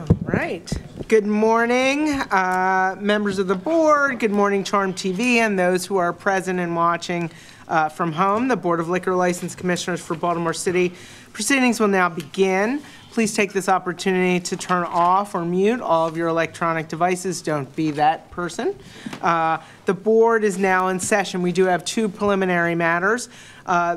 All right. Good morning, uh, members of the board. Good morning, Charm TV, and those who are present and watching uh, from home. The Board of Liquor License Commissioners for Baltimore City proceedings will now begin. Please take this opportunity to turn off or mute all of your electronic devices. Don't be that person. Uh, The board is now in session. We do have two preliminary matters. Uh,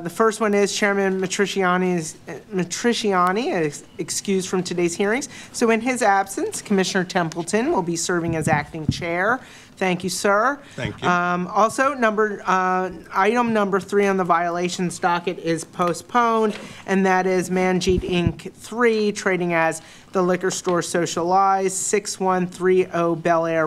The first one is Chairman Matricciani is, Matricciani is excused from today's hearings. So in his absence, Commissioner Templeton will be serving as acting chair. Thank you, sir. Thank you. Um, Also, number, uh, item number three on the violations docket is postponed, and that is Manjeet Inc. 3, trading as the liquor store Socialize, 6130 Bel Air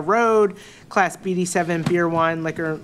Road, Class BD7 beer wine liquor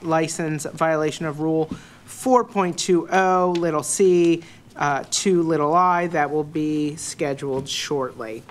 license violation of Rule 4.20, little c, uh, 2, little i. That will be scheduled shortly.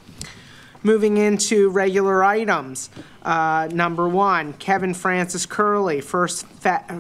Moving into regular items. Uh, Number one, Kevin Francis Curley, First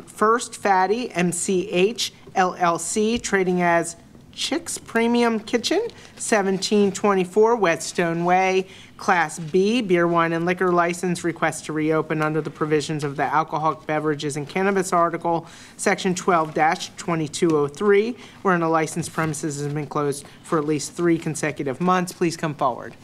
First Fatty MCH LLC, trading as Chick's Premium Kitchen, 1724 Whetstone Way, Class B, beer, wine, and liquor license, request to reopen under the provisions of the Alcoholic Beverages and Cannabis Article, Section 12-2203, wherein a licensed premises has been closed for at least three consecutive months. Please come forward.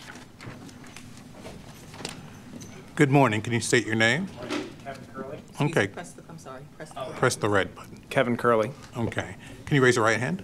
Good morning. Can you state your name? Kevin Curley. Okay, Press the, I'm sorry, press the. press the red button. Kevin Curley. Okay. Can you raise your right hand?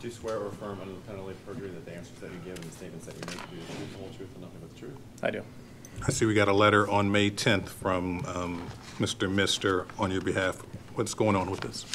Do you swear or affirm under the penalty of perjury that the answers that you give and the statements that you make will be the truth, the whole truth, and nothing but the truth? I do. I see we got a letter on May 10th from um, Mr. Mister on your behalf. What's going on with this?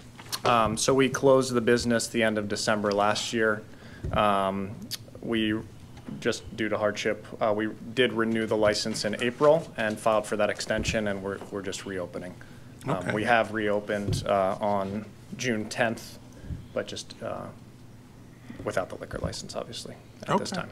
Um, So we closed the business the end of December last year. Um, We, just due to hardship, uh, we did renew the license in April and filed for that extension, and we're, we're just reopening. Um, Okay. We have reopened uh, on June 10th, but just uh, without the liquor license, obviously, at this Okay. time.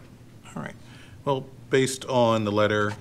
All right. Well, based on the letter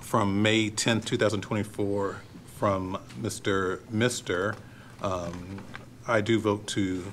from May 10th, 2024, from Mr. Mister, um, I do vote to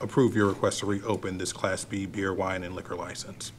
approve your request to reopen this Class B beer, wine, and liquor license.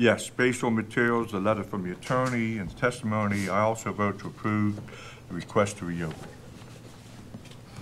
Yes, based on materials, the letter from the attorney and testimony, I also vote to approve the request to reopen.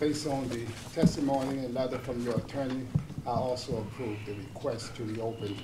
Based on the testimony and letter from your attorney, I also approve the request to reopen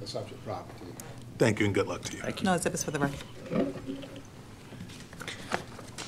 the subject property. Thank you and good luck to you. No, zip is for the record.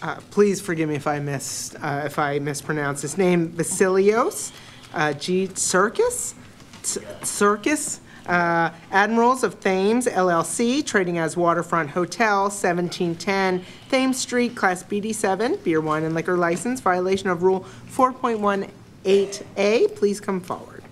Uh, Please forgive me if I miss, uh, if I mispronounce his name, Basilios, uh, G. Circus, C- Circus, uh, Admirals of Thames LLC, trading as Waterfront Hotel, 1710 Thames Street, Class BD7, beer, wine, and liquor license, violation of Rule 4.18A. Please come forward.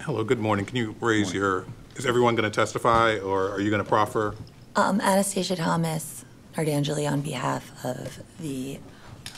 Hello, good morning. Can you raise your, is everyone going to testify, or are you going to proffer? Um, Anastasia Thomas Nardangeli on behalf of the,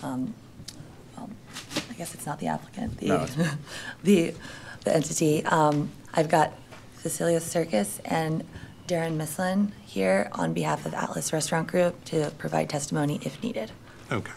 um, um, I guess it's not the applicant, the, the, the entity. Um, I've got Cecilia Circus and Darren Mislin here on behalf of Atlas Restaurant Group to provide testimony if needed. Okay.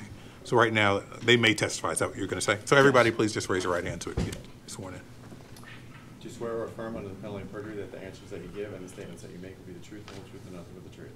So right now, they may testify, is that what you're going to say? So everybody, please just raise your right hand so we can get sworn in. Do you swear or affirm under the penalty of perjury that the answers that you give and the statements that you make will be the truth, the whole truth, and nothing but the truth?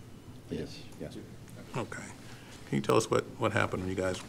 Yes. Yes. Okay. Can you tell us what, what happened when you guys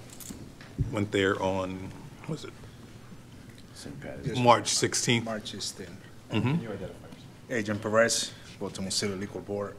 went there on, was it March 16th? March 16. Mhm. Can you identify yourself? Agent Perez, Baltimore City Liquor Board.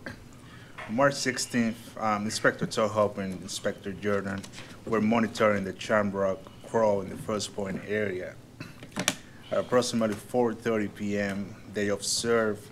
March 16th, um, Inspector Tohope and Inspector Jordan were monitoring the Shamrock Crawl in the Fells Point area. At approximately 4:30 PM, they observed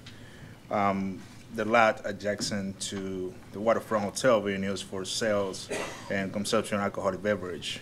um, the lot adjacent to the Waterfront Hotel being used for sales and consumption of alcoholic beverage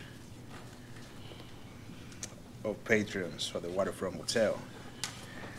of patrons for the Waterfront Hotel.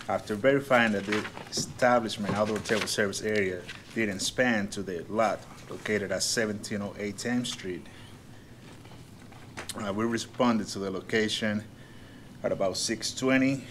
After verifying that the establishment outdoor table service area didn't span to the lot located at 1708 Thames Street, uh, we responded to the location at about 6:20,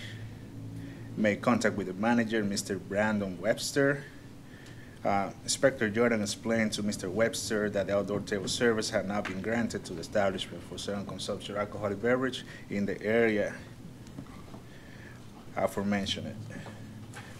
made contact with the manager, Mr. Brandon Webster. Uh, Inspector Jordan explained to Mr. Webster that the outdoor table service had not been granted to the establishment for certain consumption of alcoholic beverage in the area aforementioned.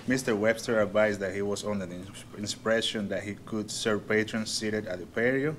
Mr. Webster advised that he was under the impression that he could serve patrons seated at the patio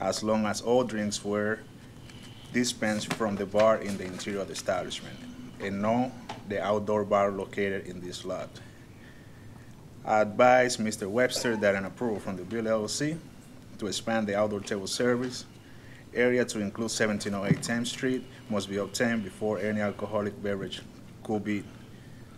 as long as all drinks were dispensed from the bar in the interior of the establishment, and no the outdoor bar located in this lot. I advised Mr. Webster that an approval from the BLLC to expand the outdoor table service area to include 1708 10th Street must be obtained before any alcoholic beverage could be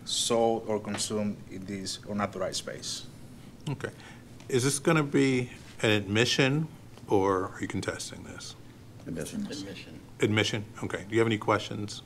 sold or consumed in this unauthorized space. Okay. Is this going to be an admission, or are you contesting this? Admission. Admission, Admission? okay. Do you have any questions?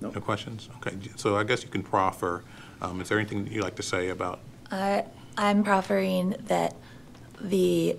No. No questions? Okay, so I guess you can proffer. Um, Is there anything that you'd like to say about, I, I'm proffering that the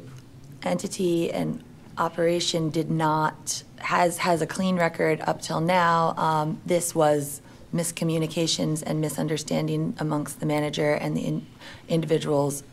entity and operation did not, has, has a clean record up till now. Um, This was miscommunications and misunderstanding amongst the manager and the in- individuals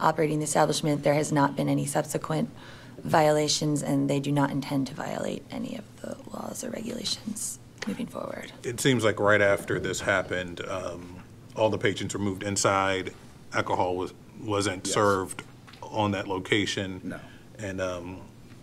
operating the establishment. There has not been any subsequent violations, and they do not intend to violate any of the laws or regulations moving forward. it seems like right after this happened, um, all the patrons were moved inside, alcohol was, wasn't Yes. served on that location. No. And um,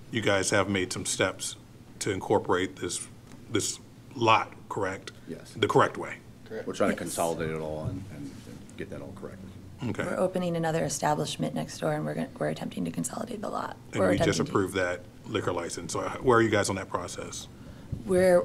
you guys have made some steps to incorporate this, this lot, correct? Yes. The correct way? We're trying to Yes. consolidate it all and, and and get that all correct. Okay. We're opening another establishment next door, and we're, gon- we're attempting to consolidate the lot. And We're we just attempting to- approved that liquor license. So uh, where are you guys on that process? We're,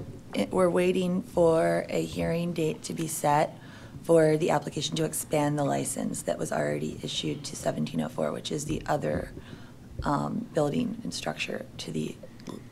we're waiting for a hearing date to be set for the application to expand the license that was already issued to 1704, which is the other um, building and structure to the,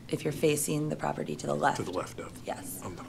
if you're facing the property to the left. To the left of? Yes. of the-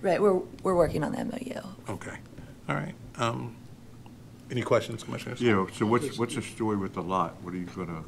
Right, we're, we're working on the MOU. Okay, all right. Um, Any questions, Commissioners? Yeah, so what's, what's the story with the lot? What are you gonna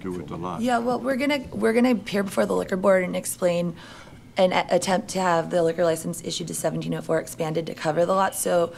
do with the lot? Yeah, well, we're gonna, we're gonna appear before the liquor board and explain and a- attempt to have the liquor license issued to 1704 expanded to cover the lot. So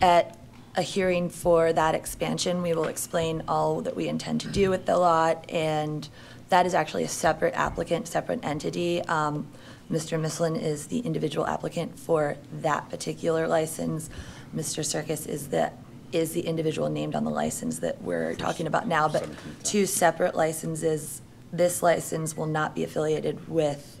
at a hearing for that expansion, we will explain all that we intend to do with the lot, and that is actually a separate applicant, separate entity. Um, Mr. Mislin is the individual applicant for that particular license. Mr. Circus is the, is the individual named on the license that we're talking about now, but two separate licenses. This license will not be affiliated with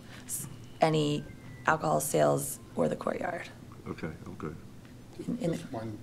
any alcohol sales or the courtyard. Okay, okay. In- in Just one,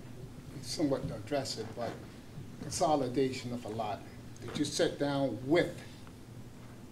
somewhat address it, but consolidation of a lot. Did you sit down with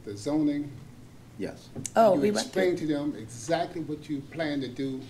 the zoning? Yes. Oh, You we went Explain through, to them exactly what you plan to do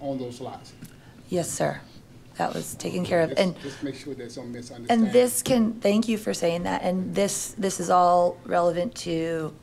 on those lots. yes, sir. That was taken care of. Just- And Just make sure there's no misunderstanding. And this can, thank you for saying that, and this, this is all relevant to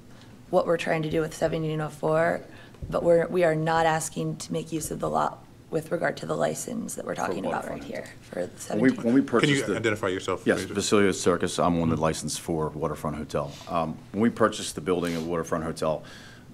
what we're trying to do with 1704, but we're, we are not asking to make use of the lot with regard to the license that we're talking about right here for When we, 17. when we Can purchased you the. identify yourself? Yes, please? Basilio Circus, I'm on the license for Waterfront Hotel. Um, When we purchased the building of Waterfront Hotel,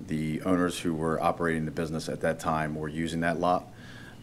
the owners who were operating the business at that time were using that lot,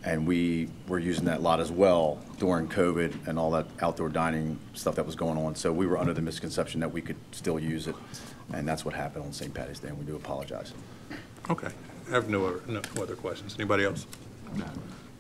and we were using that lot as well during COVID and all that outdoor dining stuff that was going on. So we were under the misconception that we could still use it, and that's what happened on St. Patty's Day, and we do apologize. Okay. I have no other, no other questions. Anybody else?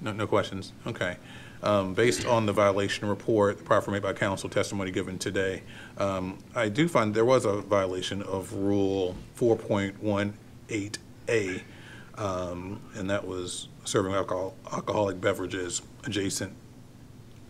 No, no questions? Okay. Um, Based on the violation report, the proffer made by counsel, testimony given today, um, I do find there was a violation of Rule 4.18A, um, and that was serving alcohol, alcoholic beverages adjacent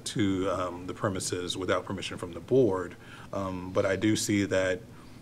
to um, the premises without permission from the board. Um, But I do see that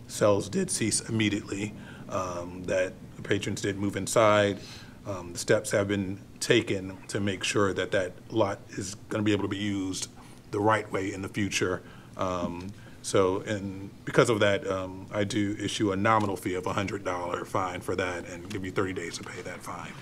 sales did cease immediately, um, that patrons did move inside. The steps have been taken to make sure that that lot is going to be able to be used the right way in the future. Um, So, and because of that, um, I do issue a nominal fee of a $100 fine for that and give you 30 days to pay that fine.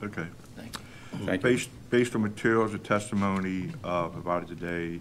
Okay. Thank you. Based, based on materials and testimony uh, provided today,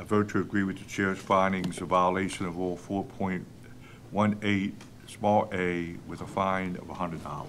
I vote to agree with the chair's findings of violation of Rule 4.18, small a, with a fine of $100.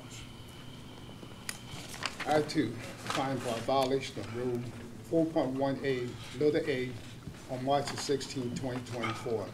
I too find for a violation of Rule 4.1A, little a, on March 16, 2024,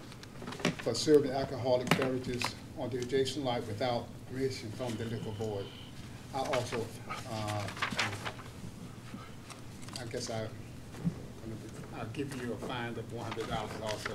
for serving alcoholic beverages on the adjacent lot without permission from the liquor board. I also uh, am guess I, I'll give you a fine of one hundred dollars also.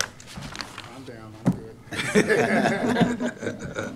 I'm down, I'm good.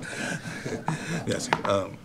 Yes. um,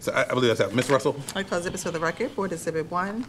So I I believe that's it. Ms. Russell? I close it for the record. Board Exhibit One,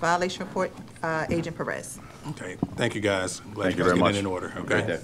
violation report, uh, Agent Perez. Okay, thank you, guys. I'm glad Thank you you guys very getting much. it in order, Have a great okay? day.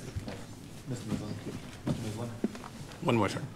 One more turn.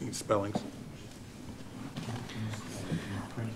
Need Spellings.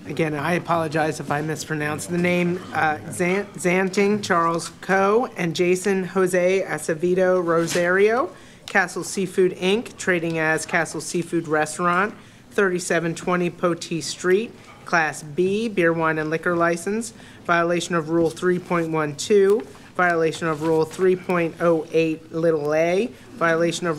Again, I apologize if I mispronounced the name. Uh, Zan- Zanting Charles Coe and Jason Jose Acevedo Rosario, Castle Seafood, Inc., trading as Castle Seafood Restaurant, 3720 Potee Street, Class B, beer, wine, and liquor license, violation of Rule 3.12, violation of Rule 3.08 Little A, violation of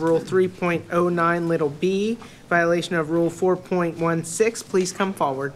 Rule 3.09 Little B, violation of Rule 4.16. Please come forward.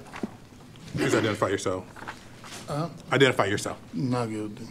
Please identify yourself. Identify yourself. Not guilty.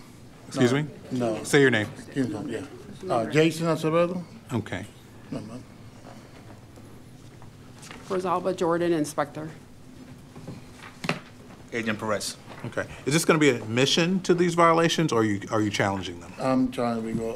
Excuse me? No. Say your name. Yeah. Uh, Jason Acevedo? Okay. No, man. Rosalba Jordan, Inspector. Agent Perez. Okay. Is this going to be an admission to these violations, or are you, are you challenging them? I'm trying to figure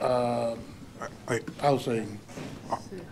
out, uh, Are- I'll say,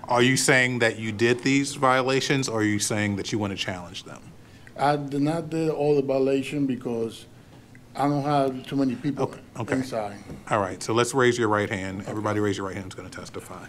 Are you saying that you did these violations, or are you saying that you want to challenge them? I did not do all the violation because I don't have too many people Okay, okay. inside. All right, so let's raise your right hand. Everybody raise your right hand who's going to testify.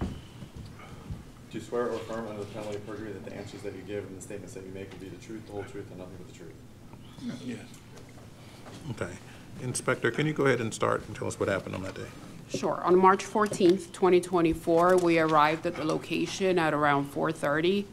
Do you swear or affirm under the penalty of perjury that the answers that you give and the statements that you make will be the truth, the whole truth, and nothing but the truth? Yes. Okay. Inspector, can you go ahead and start and tell us what happened on that day? Sure. On March 14th, 2024, we arrived at the location at around 4:30.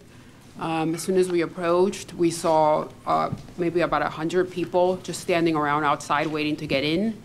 Um, As soon as we approached, we saw uh, maybe about 100 people just standing around outside waiting to get in.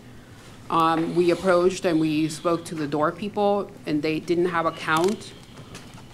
Um, We approached and we spoke to the door people, and they didn't have a count,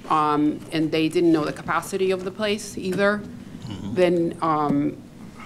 um, and they didn't know the capacity of the place either. Then um,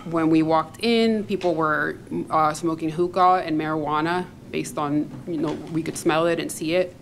when we walked in, people were uh, smoking hookah and marijuana based on, you know, we could smell it and see it.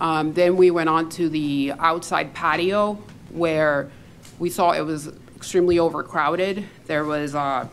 Um, Then we went on to the outside patio where we saw it was extremely overcrowded. There was, uh,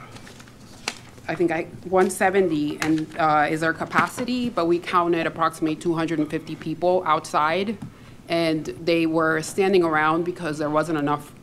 I think I, 170 and uh, is our capacity, but we counted approximately 250 people outside. And they were standing around because there wasn't enough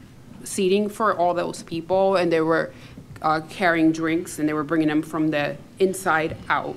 seating for all those people, and they were uh, carrying drinks, and they were bringing them from the inside out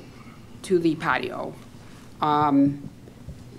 to the patio. Um,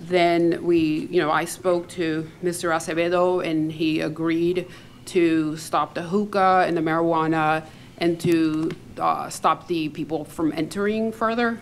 Then we, you know, I spoke to Mr. Acevedo, and he agreed to stop the hookah and the marijuana and to uh, stop the people from entering further.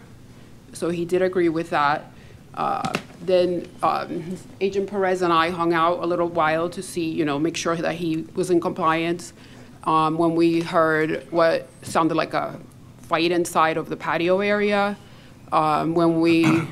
So he did agree with that. Uh, Then um, Agent Perez and I hung out a little while to see, you know, make sure that he was in compliance. Um, When we heard what sounded like a fight inside of the patio area, um, when we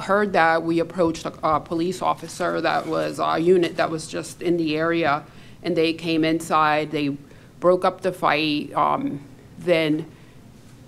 heard that, we approached a, a police officer that was a unit that was just in the area, and they came inside, they broke up the fight. Um, then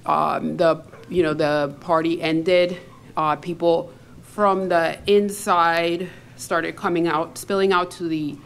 um, the, you know, the party ended. Uh, people from the inside started coming out, spilling out to the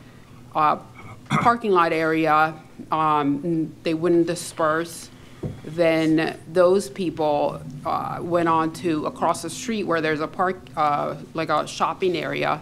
uh, parking lot area. Um, they wouldn't disperse. Then those people uh, went on to across the street where there's a park, uh, like a shopping area.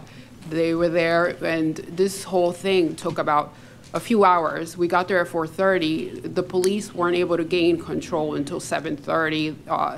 They were there, and this whole thing took about a few hours. We got there at 4:30. The police weren't able to gain control until 7:30. Uh,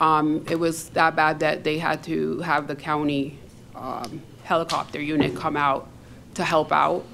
um, It was that bad that they had to have the county um, helicopter unit come out to help out.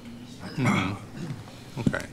Okay.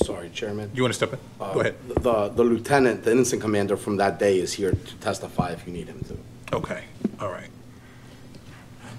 I'm sorry, Chairman. You want to step in? Uh, Go ahead. The, the lieutenant, the incident commander from that day is here to testify if you need him to. Okay, all right.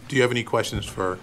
Do you have any questions for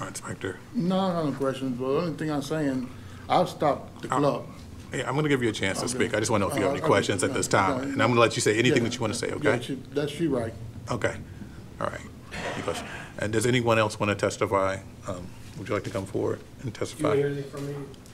our inspector? no, I don't have no questions, but the only thing I'm saying, I'll stop the club. Yeah, I'm going to give you a chance to speak. I just want to know if you have any Uh, okay. questions at this time. no, And I'm going to let you say anything Yeah. that you want to say, Yeah, okay? she- That's you right. Okay, all right. Any? And does anyone else want to testify? Um, Would you like to come forward and testify?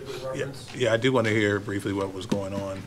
Anything? Yeah, yeah, I do want to hear briefly what was going on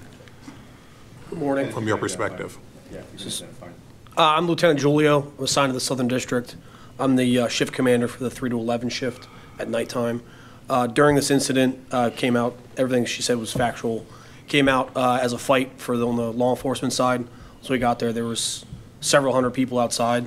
Good morning. from your perspective. Yeah, you can identify. Uh, I'm Lieutenant Julio, I'm assigned to the Southern District. I'm the uh, shift commander for the 3 to 11 shift at nighttime. Uh, During this incident, uh, came out, everything she said was factual, came out uh, as a fight for the, on the law enforcement side. So we got there, there was several hundred people outside.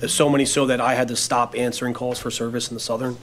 There's so many so that I had to stop answering calls for service in the Southern.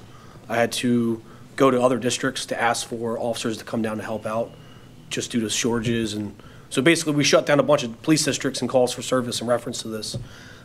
I had to go to other districts to ask for officers to come down to help out, just due to shortages and, so basically, we shut down a bunch of police districts and calls for service in reference to this.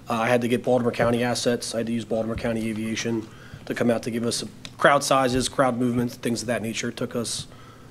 Uh, I had to get Baltimore County assets, I had to use Baltimore County Aviation to come out to give us crowd sizes, crowd movements, things of that nature. It took us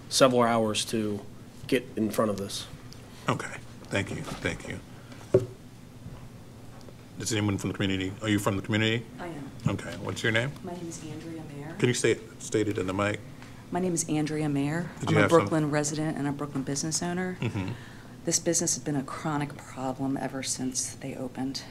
several hours to get in front of this. Okay, thank you, thank you. Is anyone from the community, are you from the community? I am. Okay, what's your name? My name is Andrea Mayer. Can you state, state it in the mic? My name is Andrea Mayer. Did I'm a have some- Brooklyn resident and a Brooklyn business owner. Mhm. This business has been a chronic problem ever since they opened.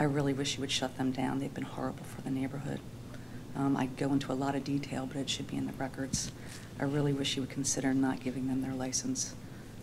I really wish you would shut them down. They've been horrible for the neighborhood. Um, I go into a lot of detail, but it should be in the records. I really wish you would consider not giving them their license.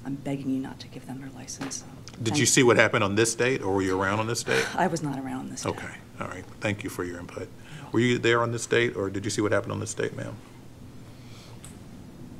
I'm begging you not to give them their license. Did you see what happened on this date, or were you around on this date? I was not around on this day. Okay, all right, thank you for your input. Were you there on this date, or did you see what happened on this date, ma'am?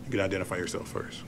You can identify yourself first.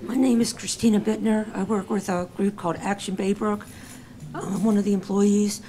My name is Christina Bittner. I work with a group called Action Baybrook. I'm one of the employees.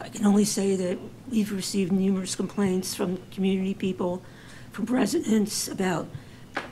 I can only say that we've received numerous complaints from community people, from residents about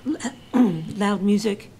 loud music.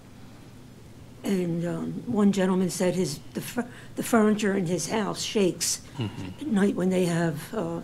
And um, one gentleman said his, the fur- the furniture in his house shakes at night when they have uh,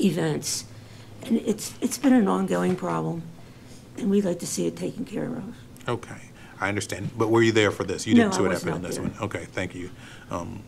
events. And it's, it's been an ongoing problem, and we'd like to see it taken care of. Okay, I understand, but were you there for this? You didn't see I what was happened on this there. one? Okay, thank you. Um,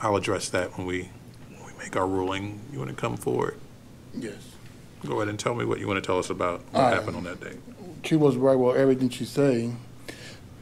I'll address that when we, when we make our ruling. You want to come forward? Yes. Go ahead and tell me what you want to tell us about what right. happened on that day. She was right with everything she saying,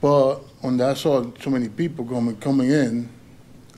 but when I saw so many people coming, coming in,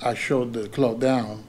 I shut the club down,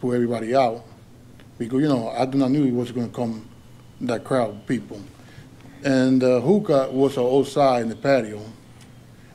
put everybody out, because, you know, I do not knew it was gonna come, that crowd of people. And the hookah was outside in the patio,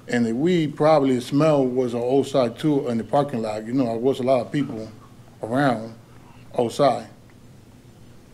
and the weed probably smell was outside too in the parking lot, you know, there was a lot of people around outside.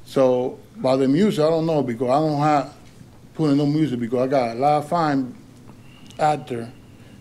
So, by the music, I don't know, because I don't have, putting no music because I got a lot of fine actor,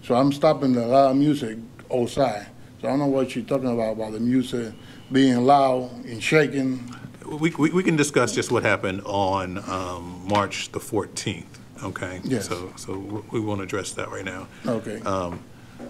so I'm stopping lot of music outside. So I don't know what you're talking about, about the music being loud and shaking. We, we, we can discuss just what happened on, um, March the fourteenth, okay? Yes. So, so we won't address that right now. Okay. Um,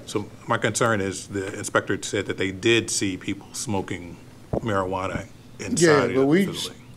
so my concern is the inspector said that they did see people smoking marijuana inside of but we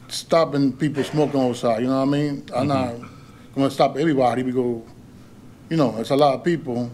stopping people smoking outside, you know what I mean? I'm not gonna stop everybody because, you know, it's a lot of people.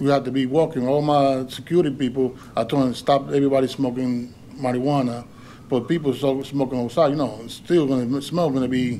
We have to be walking. All my security people are trying to stop everybody smoking marijuana, but people so smoking outside, you know, it's still gonna, smell gonna be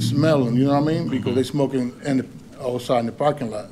smelling, you know what I mean? Because they smoking in the, outside in the parking lot.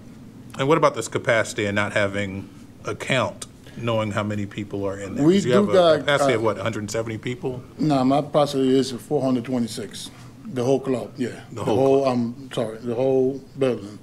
And what about this capacity and not having a count, knowing how many people are in there? We you have a got, Capacity of uh, what, 170 people? No, my capacity is four hundred twenty-six, the whole club, yeah. The whole I'm sorry, the whole building.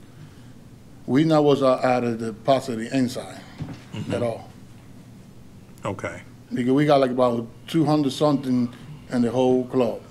We now was uh, out of the capacity inside Mm-hmm. at all, Okay. because we got like about two hundred something in the whole club.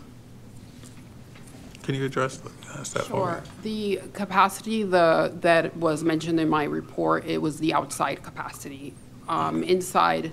Can you address, ask that for me? Sure. The capacity, the, that was mentioned in my report, it was the outside capacity. Um, Inside,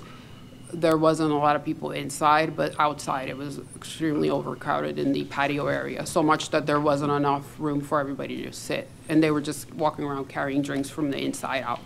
there wasn't a lot of people inside, but outside, it was extremely overcrowded in the patio area, so much that there wasn't enough room for everybody to sit. And they were just walking around carrying drinks from the inside out.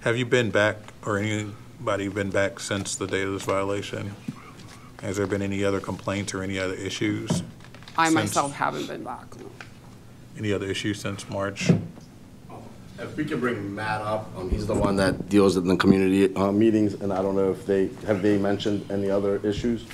Have you been back, or anybody been back since the date of this violation? Has there been any other complaints or any other issues? I since- myself haven't been back. no. Any other issues since March? If we could bring Matt up, um, he's the one that deals in the community, uh, meetings, and I don't know if they, have they mentioned any other issues?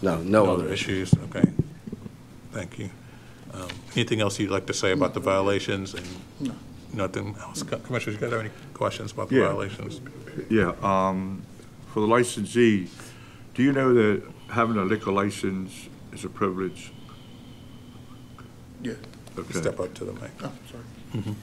No, no other issues. issues, okay. Thank you. Um, Anything else you'd like to say about the violations and nothing else? Co- Commissioners, you guys have any questions about the Yeah. violations? Yeah, um, for the licensee, do you know that having a liquor license is a privilege? Yeah. Okay. Step up to the mic. Oh, sorry.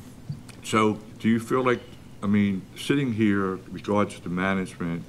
So, do you feel like, I mean, sitting here regards to management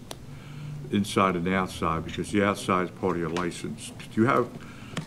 inside and outside, because the outside is part of your license, do you have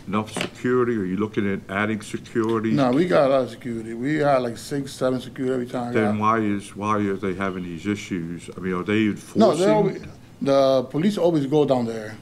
enough security? Are you looking at adding security? No, we got a lot of security. We got like six, seven security every time. Then why is, why are they having these issues? I mean, are they No, they always, enforcing? the police always go down there.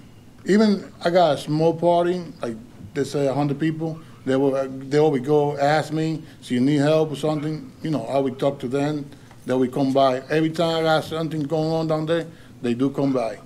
Even I got a small party, like they say a hundred people. They will, they always go ask me, so you need help or something. You know, I would talk to them. They will come by. Every time I got something going on down there, they do come by.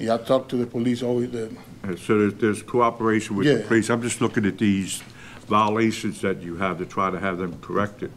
Yeah, I talk to the police always. The, Uh, so there's, there's cooperation with the Yeah. police. I'm just looking at these violations that you have to try to have them corrected,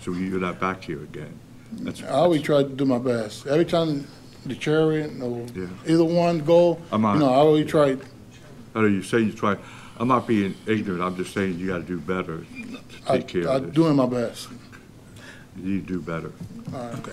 so you're not back here again. That's, I always try to do my best. Every time the chariot or Yeah. either one go, you I'm on- know, I always try. I know you say you try, I'm not being ignorant, I'm just saying you gotta do better to I, take care I'm of this. doing my best. You do better. Okay.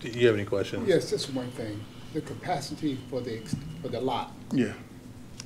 Do you have any questions? Yes, just one thing, the capacity for the, for the lot. Yeah.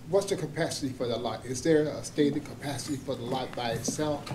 What's the capacity for the lot? Is there a stated capacity for the lot by itself?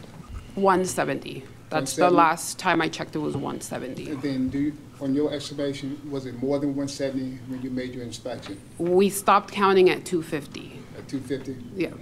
170. That's the last time I checked, it was 170. And then do, you- on your estimation, was it more than one seventy when you made your inspection? We stopped counting at 250. At two fifty? Yeah. Okay.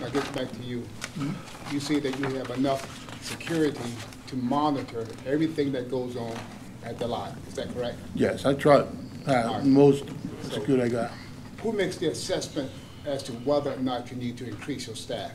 Now get back to you. Hmm? You say that you have enough security to monitor everything that goes on at the lot. Is that correct? Yes, I try. Uh, most security I got. Who makes the assessment as to whether or not you need to increase your staff?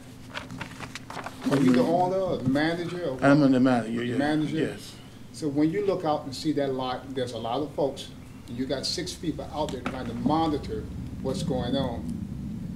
Are you the owner or the manager? or- I'm the manager, yeah. Manager? Yes. So when you look out and see that lot, there's a lot of folks, and you got six people out there trying to monitor what's going on.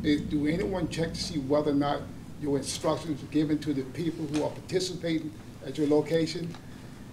Is, do anyone check to see whether or not your instructions given to the people who are participating at your location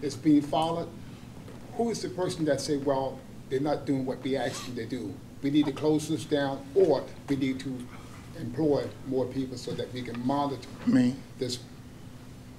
is being followed? Who is the person that say, well, they're not doing what we asked them to do? We need to close this down, or we need to employ more people so that we can monitor Me. this.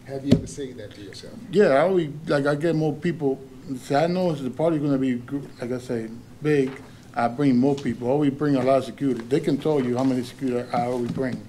Have you ever said that to yourself? Yeah, I always, like, I get more people. See, I know the party's gonna be, like I say, big. I bring more people. I always bring a lot of security. They can tell you how many security I always bring.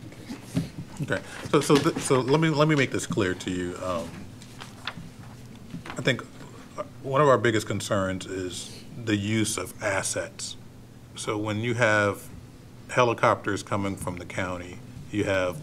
Okay, so, so, th- so let me, let me make this clear to you. Um, I think one of our biggest concerns is the use of assets. So when you have helicopters coming from the county, you have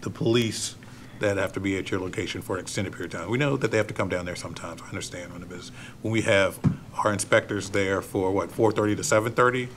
the police that have to be at your location for an extended period of time. We know that they have to come down there sometimes, I understand on the business. When we have our inspectors there for what, 4:30 to 7:30?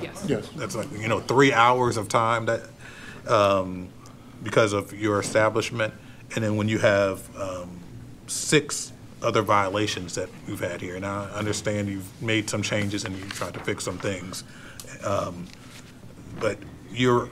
Yes. Yes. That's like, you know, three hours of time that, um, because of your establishment. And then when you have, um, six other violations that we've had here. And I understand you've made some changes and you've tried to fix some things. Um, but you're,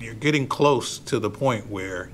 you're getting close to the point where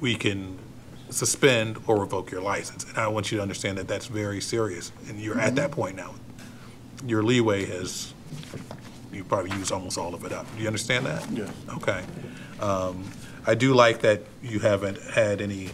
we can suspend or revoke your license. And I want you to understand that that's very serious. And you're at that point now your leeway has, you probably used almost all of it up. Do you understand that? Yes. Okay. Um, I do like that you haven't had any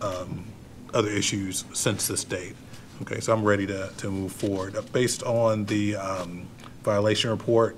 um, other issues since this date. Okay, so I'm ready to, to move forward. Uh, Based on the um, violation report,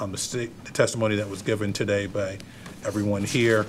um, the sta- the testimony that was given today by everyone here,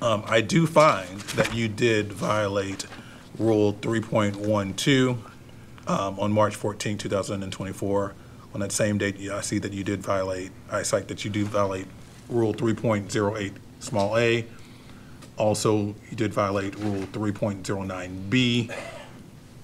um, I do find that you did violate Rule 3.12 um, on March 14, 2024. On that same date, I see that you did violate, I cite that you do violate Rule 3.08, small a. Also, you did violate Rule 3.09B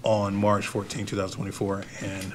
on March 14, 2024, and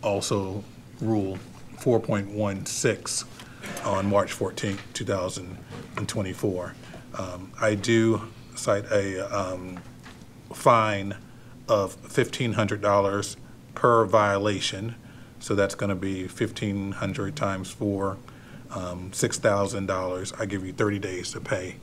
also Rule 4.16 on March 14, 2024. Um, I do cite a um, fine of $1,500 per violation. So that's going to be 1,500 times four, um, $6,000. I give you 30 days to pay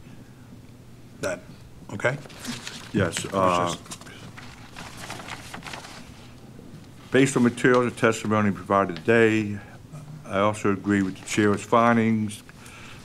that, okay? Yes, uh, based on materials and testimony provided today, I also agree with the chair's findings,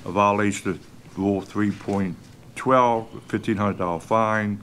a violation of Rule 3.12, $1,500 fine,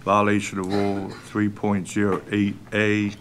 violation of Rule 3.08A,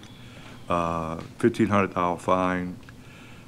uh, $1,500 fine,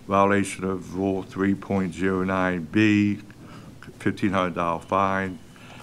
violation of Rule 3.09B, $1,500 fine,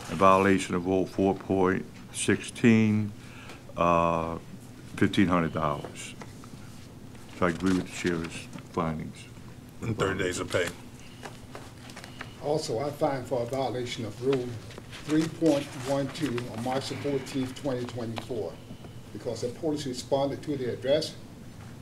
and violation of Rule 4.16, uh, $1,500. So I agree with the chair's findings. And 30 days of pay. Also, I fined for a violation of Rule 3.12 on March the 14th, 2024, because the police responded to the address,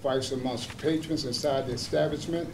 fights amongst patrons inside the establishment,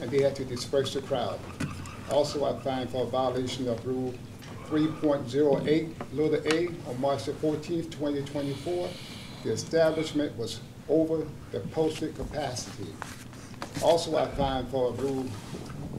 and they had to disperse the crowd. Also, I fined for a violation of Rule 3.08, little a, on March the 14th, 2024. The establishment was over the posted capacity. Also, I find for Rule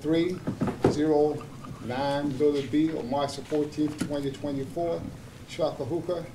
309, little b, on March the 14th, 2024. Shaka hookah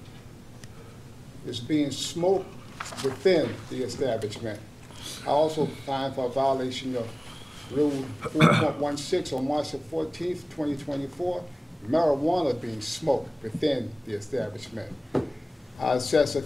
is being smoked within the establishment. I also find for a violation of Rule 4.16 on March the 14th, 2024, marijuana being smoked within the establishment. I assess a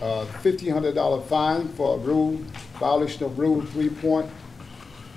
uh, $1,500 fine for a rule, violation of Rule 3.12,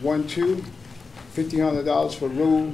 $1,500 for Rule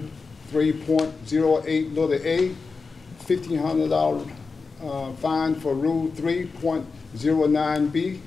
3.08, little a, $1,500 uh, fine for Rule 3.09B,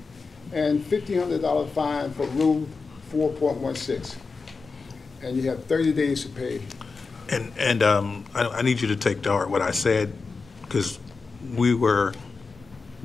and $1,500 fine for Rule 4.16 and you have 30 days to pay. And, and um, I, I need you to take to heart what I said, because we were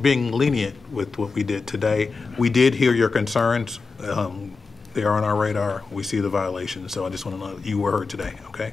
being lenient with what we did today. We did hear your concerns. Um, They are on our radar. We see the violations, so I just want to know you were heard today, okay?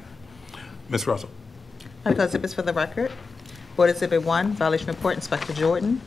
Ms. Russell? Medical exhibits for the record. Board Exhibit 1, Violation Report, Inspector Jordan.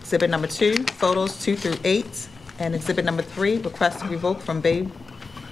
Exhibit number 2, photos 2 through 8. And Exhibit number 3, request to revoke from Bay,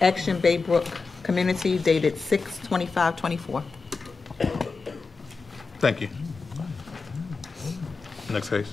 Action Baybrook Community dated 6/25/24. Thank you. Next case.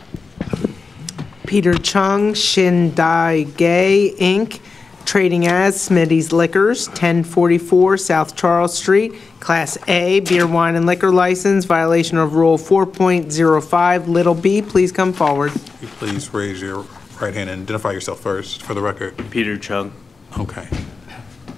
Peter Chung, Shindai Gay, Inc., trading as Smitty's Liquors, 1044 South Charles Street, Class A, beer, wine, and liquor license, violation of Rule 4.05, little b. Please come forward. Please raise your right hand and identify yourself first for the record. Peter Chung. Okay.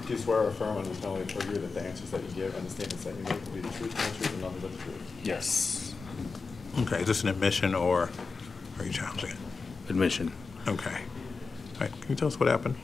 Do you swear or affirm under the penalty of perjury that the answers that you give and the statements that you make will be the truth, the whole truth, and nothing but the truth? Yes. Okay, is this an admission or are you challenging it? Admission. Okay. All right, can you tell us what happened?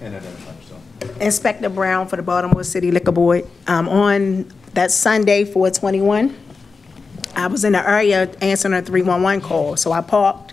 And identify yourself. Inspector Brown for the Baltimore City Liquor Board. Um, on that Sunday, 421, I was in the area answering a 311 call, so I parked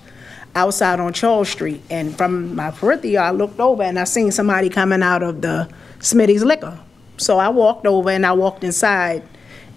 outside on Charles Street, and from my peripheral, I looked over and I seen somebody coming out of the Smitty's Liquor. So I walked over and I walked inside,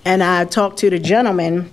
and I talked to the gentleman,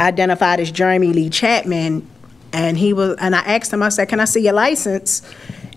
identified as Jeremy Lee Chapman, and he was, and I asked him, I said, can I see your license?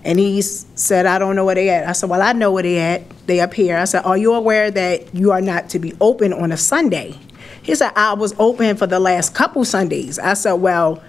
And he said, I don't know where they at. I said, well, I know where they at. They up here. I said, are you aware that you are not to be open on a Sunday? He said, I was open for the last couple Sundays. I said, well,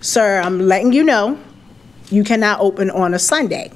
sir, I'm letting you know, you cannot open on a Sunday.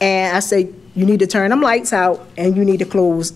And I said, you need to turn them lights out and you need to close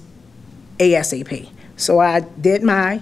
ASAP. So I did my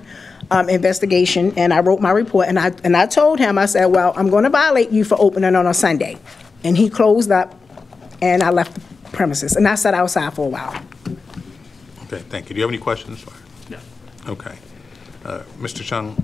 um, investigation and I wrote my report and I, and I told him, I said, well, I'm going to violate you for opening on a Sunday. And he closed up and I left the premises and I sat outside for a while. Okay, thank you. Do you have any questions? No. Okay. Uh, Mr. Chung,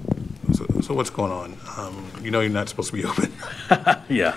so, what's going on? Um, You know you're not supposed to be open. Yeah.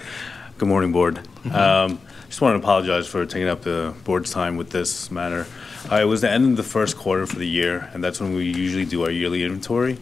Good morning, Board. Um, Just wanted to apologize for taking up the board's time with this matter. Uh, It was the end of the first quarter for the year, and that's when we usually do our yearly inventory.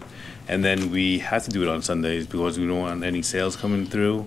And then we had to do it on Sundays because we don't want any sales coming through.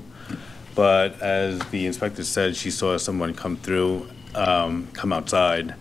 But as the inspector said, she saw someone come through, um, come outside.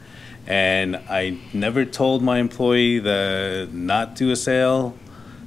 And I never told my employee that not do a sale,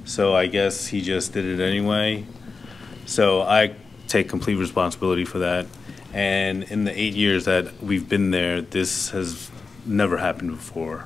so I guess he just did it anyway. So I take complete responsibility for that. And in the eight years that we've been there, this has never happened before.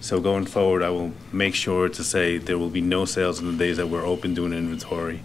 So going forward, I will make sure to say there will be no sales on the days that we're open doing inventory.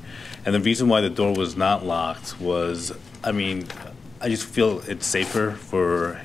And the reason why the door was not locked was, I mean, I just feel it's safer for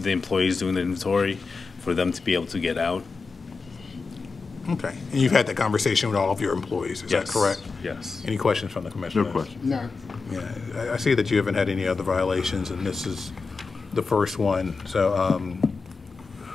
the employees doing the inventory, for them to be able to get out. Okay. And you've had that conversation with all of your employees, is that Yes. correct? Yes. Any questions from the commissioner? No question. No. Yeah, I, I see that you haven't had any other violations, and this is the first one. So, um,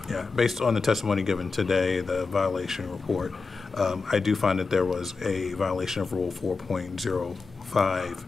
yeah, based on the testimony given today, the violation report, um, I do find that there was a violation of Rule 4.05,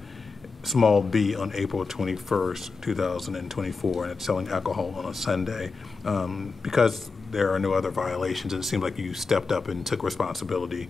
small b, on April 21st, 2024, and it's selling alcohol on a Sunday. Um, Because there are no other violations, and it seemed like you stepped up and took responsibility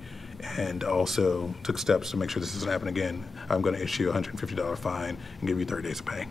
and also took steps to make sure this doesn't happen again, I'm going to issue a $150 fine and give you 30 days of pay.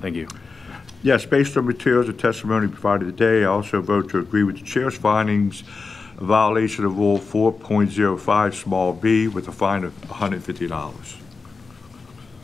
Thank you. Yes, based on materials and testimony provided today, I also vote to agree with the chair's findings, a violation of Rule 4.05, small b, with a fine of $150.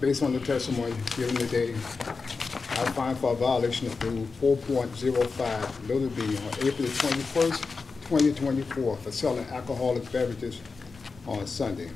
Based on the testimony given today, I find for a violation of Rule 4.05, little b, on April 21st, 2024, for selling alcoholic beverages on Sunday.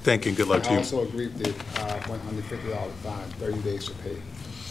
Thank you, and good luck to you. I you. also agree with the uh, $150 fine, 30 days to pay.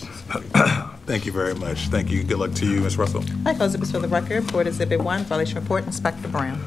Thank you very much. Thank you. Good luck to you, Ms. Russell. All right, close exhibits for the record. Board Exhibit 1, violation report, Inspector Brown.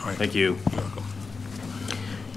All right. Thank you.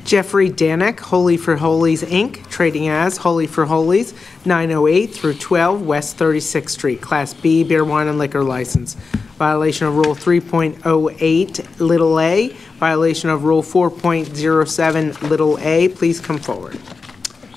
Jeffrey Danick, Holy Frijoles, Inc., trading as Holy Frijoles, 908 through 12 West 36th Street, Class B, beer, wine, and liquor license. Violation of Rule 3.08, little a, violation of Rule 4.07, little a. Please come forward.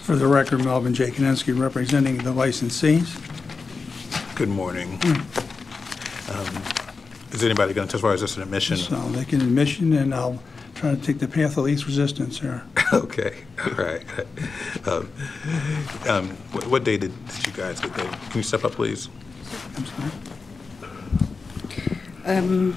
For the record, Melvin J. Kodenski representing the licensees. Good morning. Um, Is anybody going to testify, or is this an admission? So I'll make an admission, and I'll try to take the path of least resistance here. Okay, all right. Um, um, What what day did did you guys get there? Can you step up, please? I'm Um,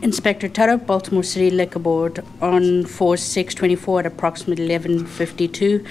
Inspector Tudhope, Baltimore City Liquor Board, on 4/6/24 at approximately 11:52.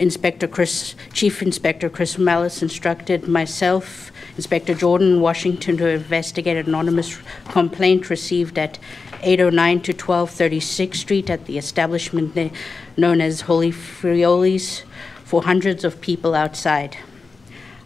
Inspector Chris, Chief Inspector Chris Mellis instructed myself, Inspector Jordan Washington, to investigate an anonymous complaint received at 809 to 1236 Street at the establishment known as Holy Frijoles for hundreds of people outside.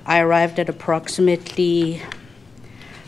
I arrived at approximately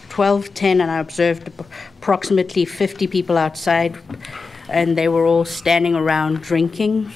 12:10 and I observed approximately 50 people outside and they were all standing around drinking.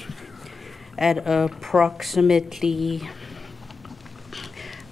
At approximately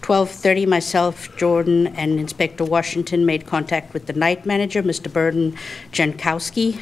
12:30 myself, Jordan and Inspector Washington made contact with the night manager, Mr. Burden Jankowski,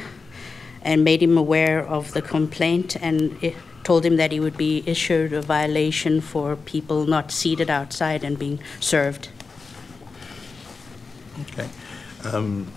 and made him aware of the complaint and told him that he would be issued a violation for people not seated outside and being served. Okay. Um,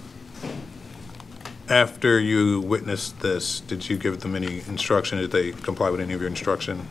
After you witnessed this, did you give them any instruction? Did they comply with any of your instruction?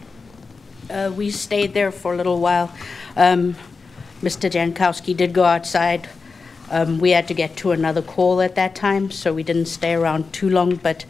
Uh, we stayed there for a little while. Um, Mr. Jankowski did go outside. Um, we had to get to another call at that time, so we didn't stay around too long, but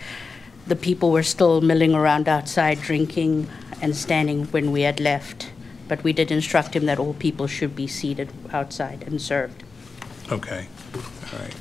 the people were still milling around outside drinking and standing when we had left. But we did instruct him that all people should be seated outside and served. Okay, all right.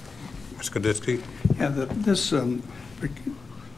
Ms. Kudisky? Yeah, the- this um,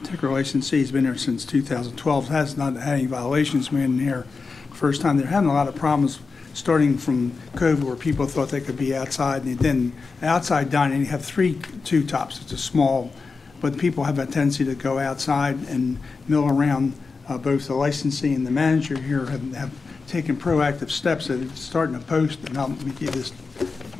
particular licensee's been here since 2012, has not had any violations, been here. First time. They're having a lot of problems, starting from COVID, where people thought they could be outside, and then outside dining, you have three two tops, it's a small, but people have a tendency to go outside and mill around. Uh, Both the licensee and the manager here have have taken proactive steps, they're starting to post, and I'll give you this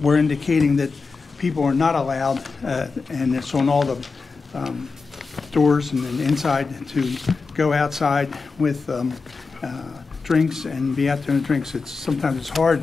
were indicating that people are not allowed, uh, and it's on all the um, doors and then inside to go outside with um, uh, drinks and be out there and drinks. It's, sometimes it's hard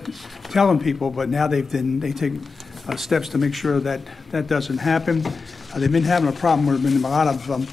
telling people, but now they've been, they take uh, steps to make sure that that doesn't happen. Uh, They've been having a problem, where there've been a lot of um,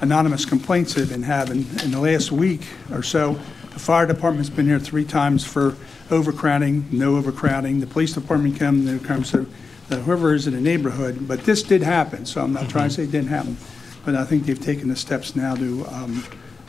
anonymous complaints they've been having. In the last week or so, the fire department's been here three times for overcrowding, no overcrowding. The police department come, they come, so whoever is in the neighborhood, but this did happen, so I'm not trying to say it didn't happen. But I think they've taken the steps now to um,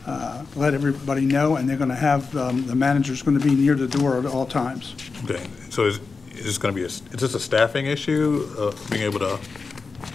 uh, let everybody know, and they're going to have, um, the manager's going to be near the door at all times. Okay, so is, is this going to be, a is this a staffing issue, uh, being able to,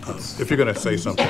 uh, if you're going to say something?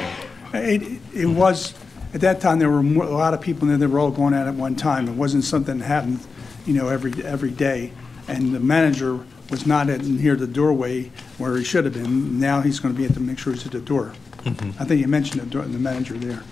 It, it was, at that time, there were more- a lot of people in there that were all going at it at one time. It wasn't something that happened, you know, every, every day. And the manager was not at, near the doorway where he should have been. Now he's going to be at to make sure he's at the door. Mhm. I think you mentioned the, door- the manager there.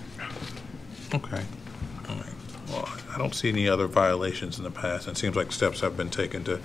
Okay, all right. Well, I don't see any other violations in the past. It seems like steps have been taken to,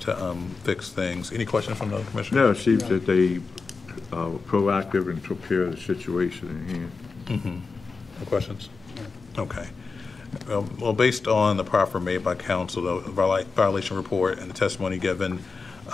to um, fix things. Any questions from the commissioner? No, it seems that they uh, were proactive and took care of the situation at hand. Mhm. No questions? Okay. Well- Well, based on the proffer made by council, the viola- violation report and the testimony given,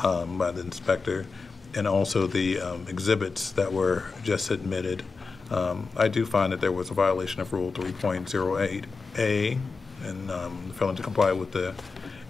um, by the inspector, and also the um, exhibits that were just admitted. Um, I do find that there was a violation of Rule 3.08A, and um, failing to comply with the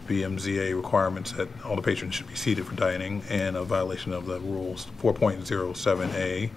BMZA requirements that all the patrons should be seated for dining, and a violation of the rules 4.07A,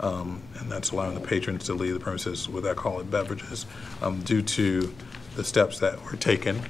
um, and that's allowing the patrons to leave the premises with alcoholic beverages. Um, Due to the steps that were taken,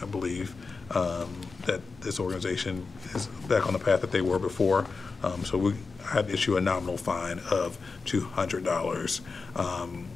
I believe, um, that this organization is back on the path that they were before. Um, So we to issue a nominal fine of $200. Um,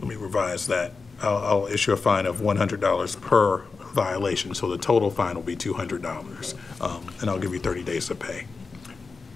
Let me revise that. I'll, I'll issue a fine of $100 per violation, so the total fine will be $200. Um, And I'll give you 30 days to pay.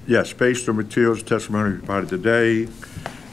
Yes, based on materials testimony provided today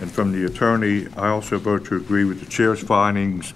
and from the attorney, I also vote to agree with the chair's findings,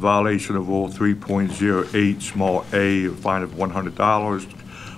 violation of Rule 3.08, small a, a fine of $100.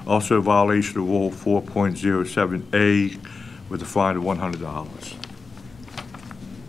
Also violation of Rule 4.07A with a fine of $100.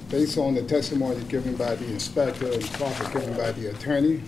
Based on the testimony given by the inspector and proffer given by the attorney,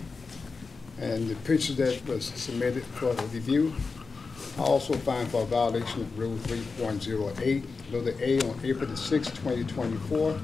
and the pictures that was submitted for the review, I also find for a violation of Rule 3.08, letter A on April the 6th, 2024,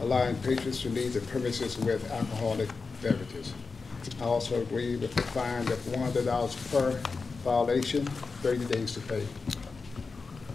allowing patrons to leave the premises with alcoholic beverages. I also agree with the fine of $100 per violation, 30 days to pay.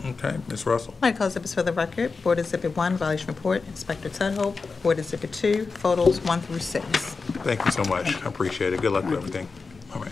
Okay, Ms. Russell? All right, call exhibits for the record. Board Exhibit 1, violation report, Inspector Tudhope. Board Exhibit 2, photos 1 through 6. Thank you so much. I appreciate it. Good luck with everything. All right.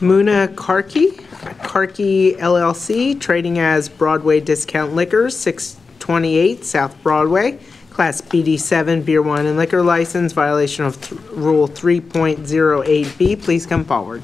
Muna Karki, Karki LLC, trading as Broadway Discount Liquors, 628 South Broadway, Class BD7 Beer, Wine, and Liquor License, violation of th- Rule 3.08B. Please come forward.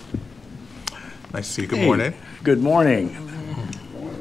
Nice to see you. Good Hey, morning. Good morning.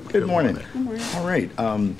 Good morning. All right. um,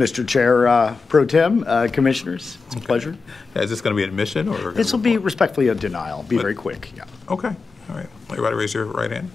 Mr. Chair uh, Pro Tem, uh, Commissioners, it's a pleasure. Is this going to be admission or? This will be respectfully a denial, be very quick, yeah. Okay, all right. Everybody raise your right hand.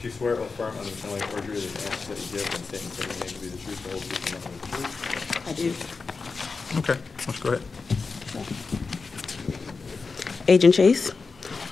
Do you swear or affirm under the penalty of perjury that the answers that you give and statements that you make will be the truth, the whole truth, and nothing but the truth? I do. Okay, let's go ahead. Agent Chase,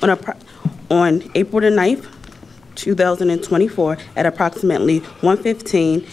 on, appro- on April the 9th, 2024, at approximately 1:15,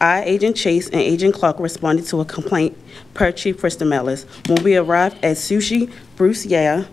I, Agent Chase, and Agent Clark responded to a complaint per Chief Krista Mellis. When we arrived at Sushi Bruce Yeah,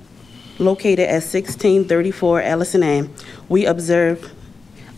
located at 1634 Allison Ave, we observed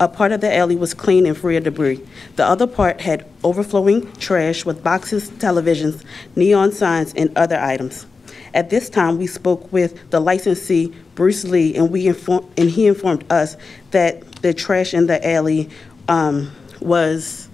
a part of the alley was clean and free of debris. The other part had overflowing trash with boxes, televisions, neon signs, and other items. At this time, we spoke with the licensee, Bruce Lee, and we inform, and he informed us that the trash in the alley um, was,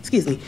excuse me,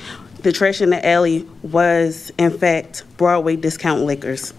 the trash in the alley was in fact Broadway Discount Liquors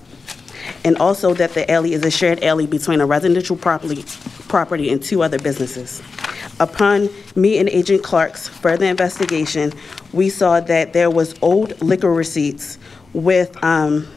and also that the alley is a shared alley between a residential property, property and two other businesses. Upon me and Agent Clark's further investigation, we saw that there was old liquor receipts with um,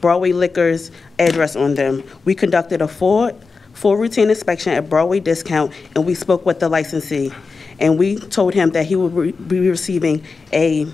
Broadway Liquor's address on them. We conducted a full, full routine inspection at Broadway Discount, and we spoke with the licensee. And we told him that he would re- be receiving a,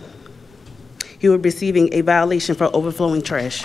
he would be receiving a violation for overflowing trash.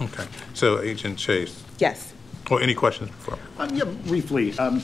Okay, so Agent Chase, Yes. Or any questions before? Um, Yeah, briefly, um,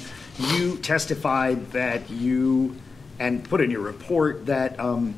you testified that you, and put in your report that um,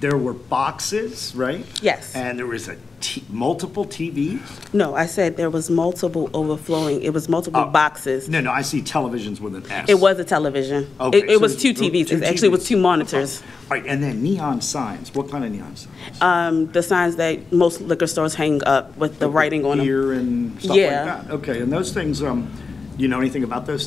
there were boxes, right? Yes. And there was a t- multiple TVs? No, I said there was multiple overflowing, it was multiple boxes. No, no, I see televisions with an S. It was a television. Okay, It, it was two TVs, two it actually was two monitors. All right, and then neon signs, what kind of neon signs? Um, the signs that most liquor stores hang up with the writing on them. Beer and stuff like Yeah. that? Okay, and those things, um, do you know anything about those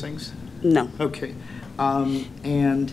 things? No. Okay, um, and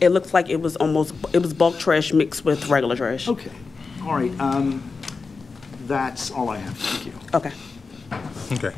It looks like it was almost, it was bulk trash mixed with regular trash. Okay, all right, um, that's all I have, thank you. Okay. Okay.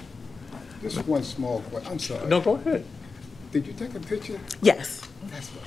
Just one small question, I'm sorry. No, go ahead. Did you take a picture? Yes. That's what.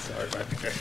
Sorry about that.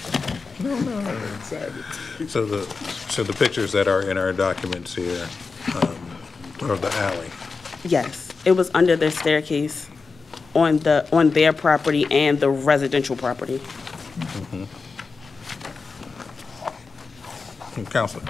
No, no, I'm excited. So the, so the pictures that are in our documents here um, are of the alley. Yes, it was under their staircase on the, on their property and the residential property. Mhm. Counselor?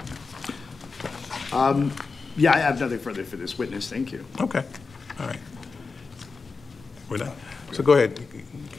Um, Yeah, I have nothing further for this witness, thank you. Okay, all right. We're done. So go ahead,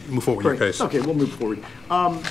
move forward with your Great. case. Okay, we'll move forward. Um,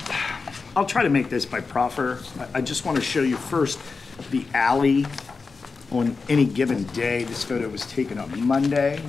I'll try to make this by proffer. I- I just want to show you first the alley on any given day. This photo was taken on Monday.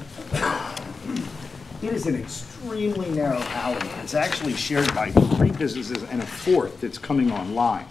It is an extremely narrow alley. It's actually shared by three businesses and a fourth that's coming online.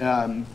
Um,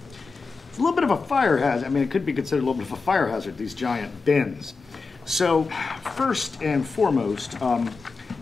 It's a little bit of a fire hazard. I mean, it could be considered a little bit of a fire hazard, these giant bins. So first and foremost, um,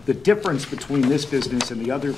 the difference between this business and the other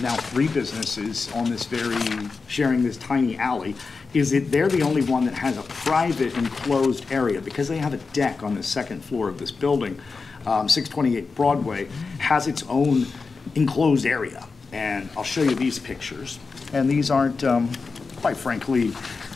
now three businesses on this very, sharing this tiny alley, is that they're the only one that has a private enclosed area because they have a deck on the second floor of this building. Um, 628 Broadway has its own enclosed area. And I'll show you these pictures. And these aren't, um, quite frankly,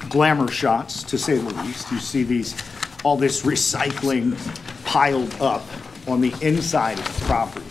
glamour shots, to say the least. You see these, all this recycling piled up on the inside of the property.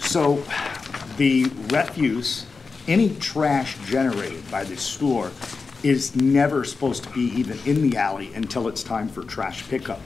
So the refuse, any trash generated by this store is never supposed to be even in the alley until it's time for trash pickup.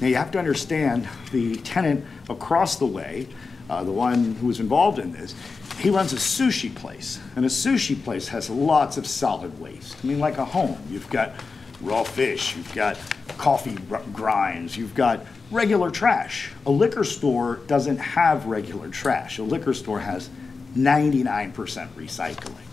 Now, you have to understand, the tenant across the way, uh, the one who was involved in this, he runs a sushi place, and a sushi place has lots of solid waste. I mean, like a home, you've got raw fish, you've got coffee grinds, you've got regular trash. A liquor store doesn't have regular trash. A liquor store has 99% recycling.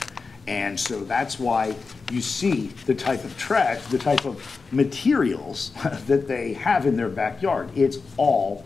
And so that's why you see the type of trash, the type of materials that they have in their backyard. It's all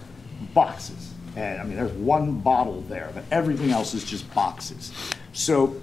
boxes. And I mean, there's one bottle there, but everything else is just boxes. So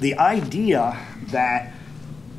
the idea that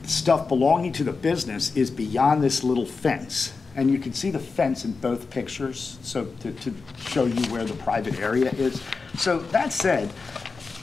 stuff belonging to the business is beyond this little fence. And you can see the fence in both pictures, so to, to show you where the private area is. So that said,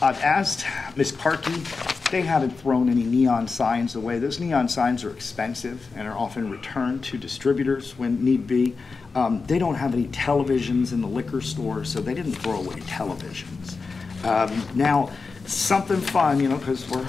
I've asked Ms. Parkey, they haven't thrown any neon signs away. Those neon signs are expensive and are often returned to distributors when need be. Um, they don't have any televisions in the liquor store, so they didn't throw away televisions. Um, now, something fun, you know, because we're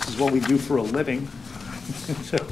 this is what we do for a living. So,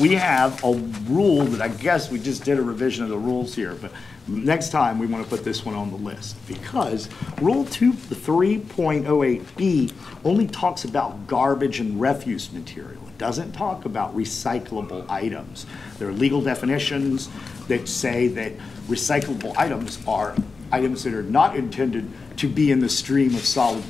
We have a rule that I guess we just did a revision of the rules here, but next time we want to put this one on the list because Rule 2, 3.08B only talks about garbage and refuse material. It doesn't talk about recyclable items. There are legal definitions that say that recyclable items are items that are not intended to be in the stream of solid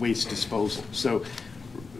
waste disposal. So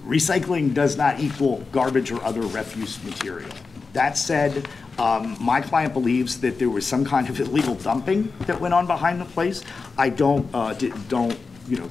recycling does not equal garbage or other refuse material. That said, um, my client believes that there was some kind of illegal dumping that went on behind the place. I don't, uh, don't, you know,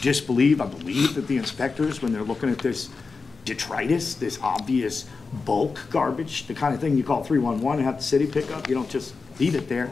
disbelieve, I believe that the inspectors, when they're looking at this detritus, this obvious bulk garbage, the kind of thing you call 311 and have the city pick up, you don't just leave it there.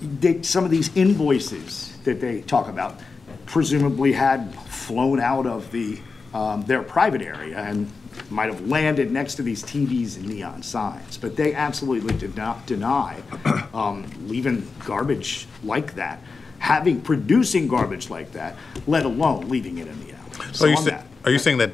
They, some of these invoices that they talk about presumably had flown out of the, um, their private area and might have landed next to these TVs and neon signs. But they absolutely did not deny um, leaving garbage like that, having, producing garbage like that, let alone leaving it in the alley. So are you, sa- that- are you saying that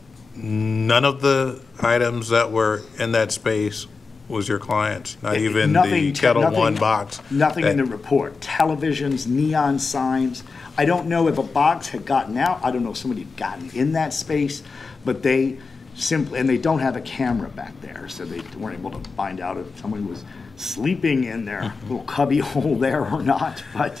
none of the items that were in that space was your client's? Not even the Nothing te- Kettle nothing- One box? Nothing in the report. Televisions, neon signs. I don't know if a box had gotten out. I don't know if somebody had gotten in that space, but they simply, and they don't have a camera back there, so they weren't able to find out if someone was sleeping in their little cubby hole there or not. But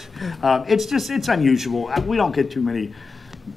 um, it's just, it's unusual. Uh, We don't get too many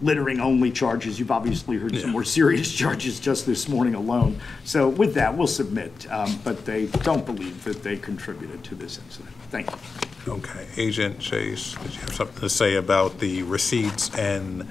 littering-only charges. You've obviously heard some more serious charges just this morning alone. So with that, we'll submit, um, but they don't believe that they contributed to this incident. Thank you. Okay, Agent Chase, did you have something to say about the receipts and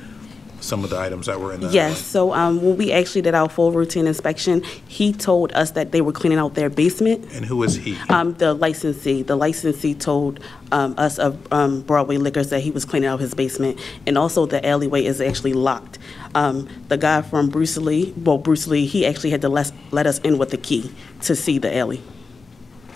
some of the items that were in the? Yes, so um, when we actually did our full routine inspection, he told us that they were cleaning out their basement. And who is he? Um, the licensee, the licensee told um, us of um, Broadway Liquors that he was cleaning out his basement, and also the alleyway is actually locked. Um, the guy from Bruce Lee, well, Bruce Lee, he actually had to let, let us in with the key to see the alley.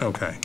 Okay.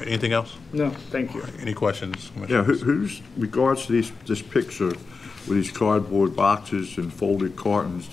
Anything else? No, thank you. Any questions? Yeah, who- who's, regards to this, this picture with these cardboard boxes and folded cartons,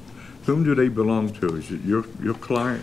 Whom do they belong to? Is it your, your client?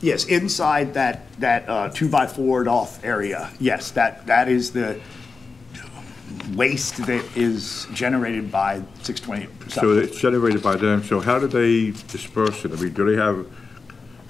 Yes, inside that, that uh, two-by-four off area, yes, that, that is the waste that is generated by 620. So it's generated by them, so how do they disperse it? I mean, do they have,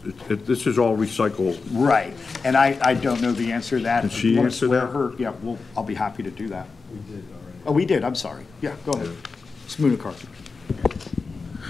it- it- this is all recycled? Right, and I, I don't know the answer to that. Can she you answer that? her, Yeah, well, I'll be happy to do that. We did already. Oh, we did, I'm sorry. Yeah, go ahead. Ms. Moonicar.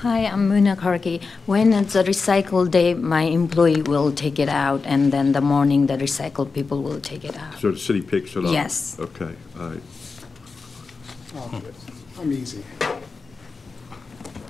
Hi, I'm Muna Karki. When it's a recycle day, my employee will take it out, and then the morning, the recycle people will take it out. So the city picks it up? Yes. Okay, all right. Oh. I'm easy.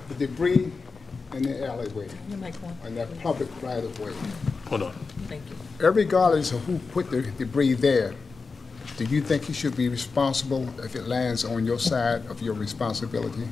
The debris in the alleyway, and that public right of way. Hold on. Thank you. Regardless of who put the debris there, do you think you should be responsible if it lands on your side of your responsibility?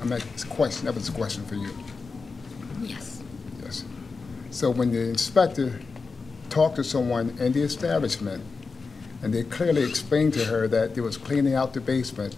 I'm not, it's a question, that was a question for you. Yes. Yes. So when the inspector talked to someone in the establishment, and they clearly explained to her that they was cleaning out the basement,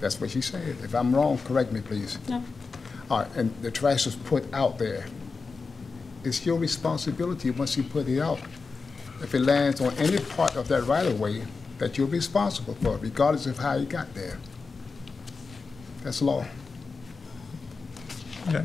that's what she said. If I'm wrong, correct me, please. No. All right, and the trash was put out there. It's your responsibility once you put it out. If it lands on any part of that right-of-way, that you're responsible for, regardless of how you got there. That's law. Okay.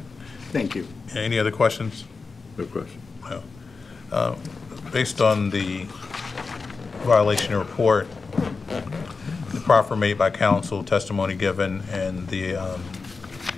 Thank you. Any other questions? No question. No. Uh, Based on the violation report, the proffer made by council, testimony given, and the um,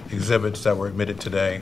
exhibits that were admitted today,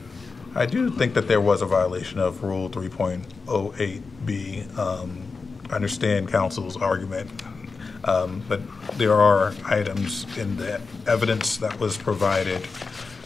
I do think that there was a violation of Rule 3.08B. Um, I understand council's argument, um, but there are items in the evidence that was provided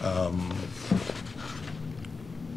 um,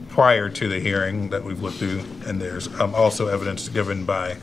prior to the hearing that we've looked through, and there's um, also evidence given by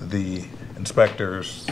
the inspectors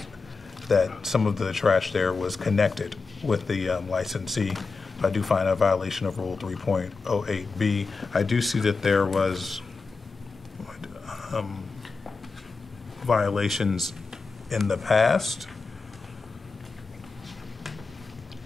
that some of the trash there was connected with the um, licensee. I do find a violation of Rule 3.08B. I do see that there was um, violations in the past.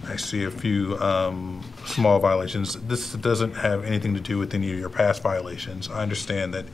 I see a few um, small violations. This doesn't have anything to do with any of your past violations. I understand that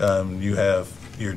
um, you have, you're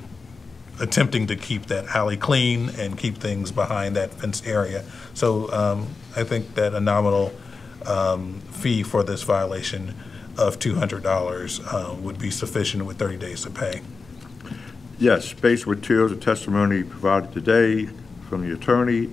attempting to keep that alley clean and keep things behind that fenced area. So um, I think that a nominal um, fee for this violation of $200 uh, would be sufficient with 30 days to pay. Yes, based on materials and testimony provided today from the attorney,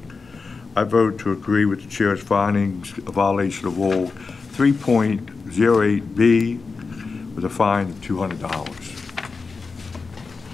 I vote to agree with the chair's findings, a violation of Rule 3.08B with a fine of $200.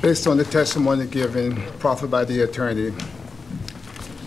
Based on the testimony given, proffered by the attorney,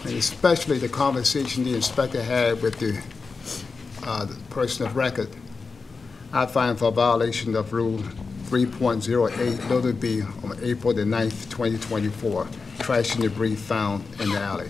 and especially the conversation the inspector had with the, uh, the person of record, I find for violation of Rule 3.08, little b, on April the 9th, 2024, trash and debris found in the alley.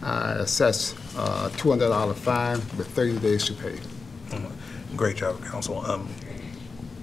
I assess uh, $200 fine with 30 days to pay. Great job, counsel. Um,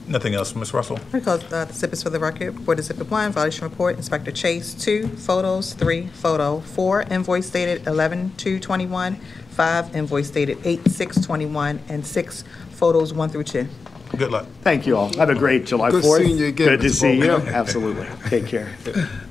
Nothing else, Ms. Russell? Because uh, the zip is for the record. Board Exhibit One, violation report, Inspector Chase. Two, photos. Three, photo. Four, invoice dated eleven two twenty-one. Five, invoice dated eight six twenty-one. And six, photos one through ten. Good luck. Thank you all. Have a great July 4th. Good seeing you again, Good to Mr. see you. Bowman. Absolutely. Take care.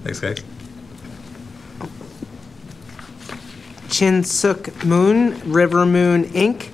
Thanks, guys. Chinsuk Moon, River Moon, Inc.,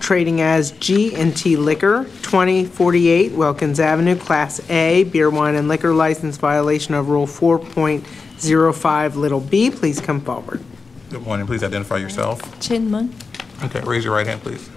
trading as g and T Liquor, 2048 Wilkins Avenue, Class A, beer, wine, and liquor license violation of Rule 4.05 little b. Please come forward. Good morning. Please identify yourself. Chin Moon. Okay, raise your right hand, please.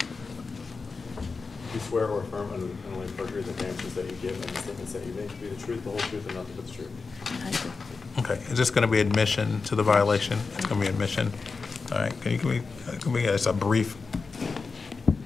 Do you swear or affirm under the penalty of perjury that the answers that you give and the statements that you make to be the truth, the whole truth, and nothing but the truth? Okay, is this going to be admission to the violation? It's going to be admission. All right, can you give me, uh, give me just a brief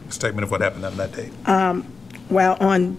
statement of what happened on that date? Um, Well, on,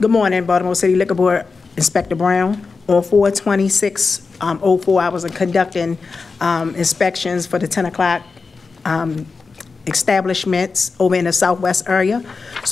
good morning, Baltimore City Liquor Board, Inspector Brown. On 4/26/04, I was conducting um, inspections for the 10 o'clock um, establishments over in the southwest area.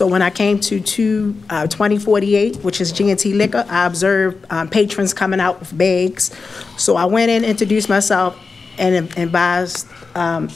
So when I came to two, uh, 2048, which is g and T Liquor, I observed um, patrons coming out with bags. So I went in, introduced myself, and advised um,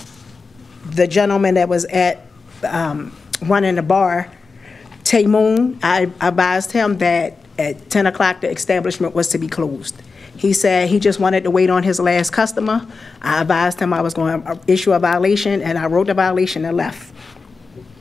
the gentleman that was at um, running the bar, Tay Moon, I advised him that at 10 o'clock, the establishment was to be closed. He said he just wanted to wait on his last customer. I advised him I was going to issue a violation, and I wrote the violation and left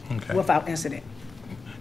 Okay. without incident.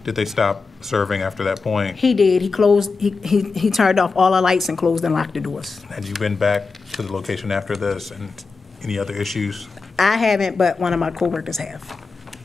Did they stop serving after that point? He did. He closed, he, he, he turned off all the lights and closed and locked the doors. Had you been back to the location after this and any other issues? I haven't, but one of my coworkers have.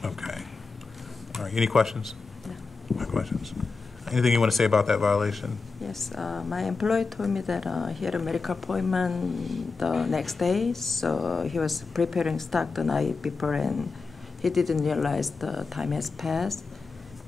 Okay. All right, any questions? No. questions? Anything you want to say about that violation? Yes, uh, my employee told me that uh, he had a medical appointment the next day, so he was preparing stock the night before, and he didn't realize the time has passed.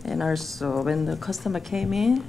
And also, when the customer came in,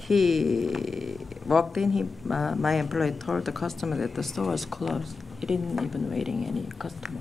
he walked in. He, uh, my employee told the customer that the store was closed. He didn't even waiting any customer.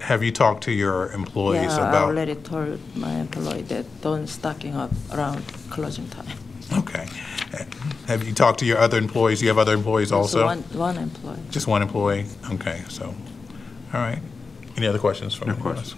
Have you talked to your employees yeah, I already told my employee that don't stocking up around closing time. Okay. Have you talked to your other employees? You have other employees Just also? One, one employee. Just one employee? Okay, so, all right. Any other questions from the else?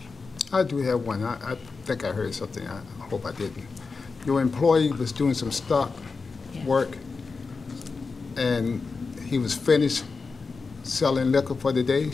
I do have one. I, I think I heard something. I hope I didn't. Your employee was doing some stock work, and he was finished selling liquor for the day?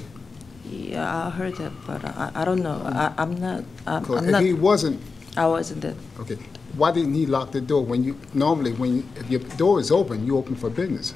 Yeah, I heard that, but I, I don't know. I, I'm not. I'm, I'm not. he wasn't, I wasn't there. okay, why didn't he lock the door when you, normally when, you- if your door is open, you open for business.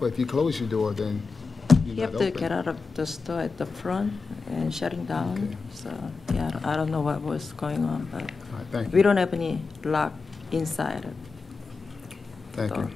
But if you close your door, then You have to open. get out of the store at the front and shutting down. So yeah, I don't- I don't know what was going on, but thank we don't have any lock inside. it. Thank you.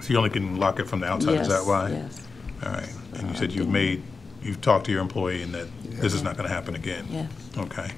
So you only can lock it from the outside, is that why? yes. All right. And you said you've made, you've talked to your employee and that this is not going to happen again? Yes. Okay.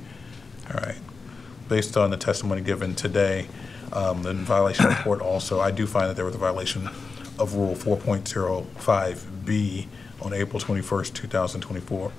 All right. Based on the testimony given today, um, the violation report also, I do find that there was a violation of Rule 4.05B on April 21st, 2024,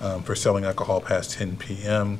um, for selling alcohol past 10 PM.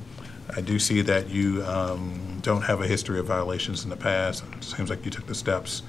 I do see that you um, don't have a history of violations in the past. It seems like you took the steps,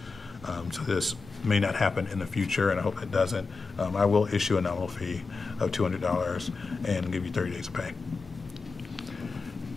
um, so this may not happen in the future, and I hope it doesn't. Um, I will issue a nominal fee of $200 and give you 30 days of pay.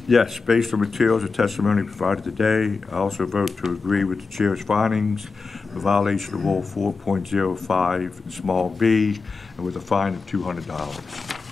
Yes, based on materials and testimony provided today, I also vote to agree with the chair's findings for violation of Rule 4.05, small b, and with a fine of $200.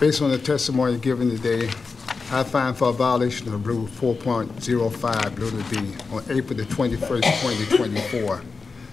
Based on the testimony given today, I find for a violation of Rule 4.05, little b, on April the 21st, 2024,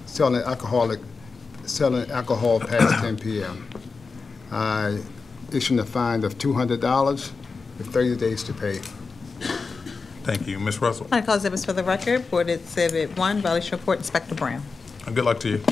selling alcoholic, selling alcohol past 10 p.m. I issue a fine of $200 with 30 days to pay. Thank you. Ms. Russell? I call exhibits for the record. Board Exhibit 1, violation report, Inspector Brown. Good luck to you.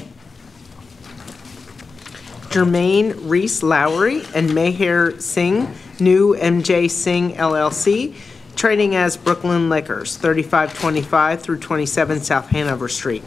Jermaine Reese Lowry and Meher Singh, new MJ Singh LLC, trading as Brooklyn Liquors, 3525 through 27 South Hanover Street.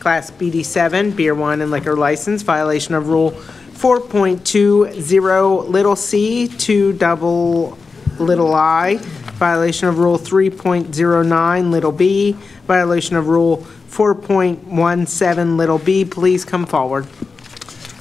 Class BD7, beer, wine, and liquor license, violation of Rule 4.20 little c, 2 double little i, violation of Rule 3.09 little b, violation of Rule 4.17 little b. Please come forward.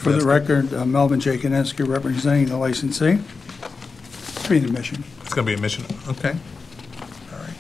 For the record, uh, Melvin J. Kodenski representing the licensee. Be an admission. It's going to be a mission, okay? All right.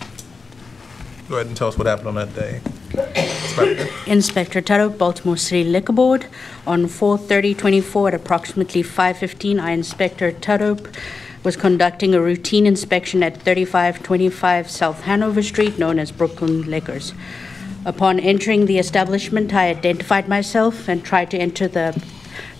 Go ahead and tell us what happened on that day. Inspector. Inspector Tudhope, Baltimore City Liquor Board. On 4/30/24 at approximately 5:15, I, Inspector Tudhope, was conducting a routine inspection at 3525 South Hanover Street, known as Brooklyn Liquors. Upon entering the establishment, I identified myself and tried to enter the,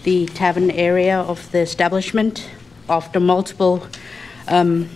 the tavern area of the establishment. After multiple um,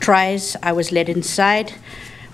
tries, I was led inside.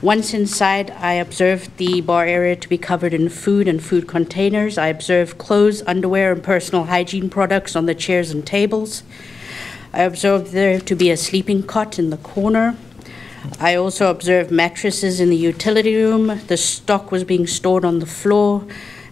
Once inside, I observed the bar area to be covered in food and food containers. I observed clothes, underwear, and personal hygiene products on the chairs and tables. I observed there to be a sleeping cot in the corner. I also observed mattresses in the utility room. The stock was being stored on the floor,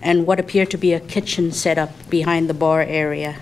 and what appeared to be a kitchen set up behind the bar area.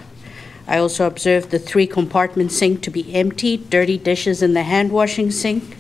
I also observed the three compartment sink to be empty, dirty dishes in the hand washing sink.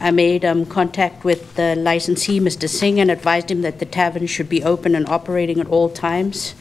I made um, contact with the licensee, Mr. Singh, and advised him that the tavern should be open and operating at all times.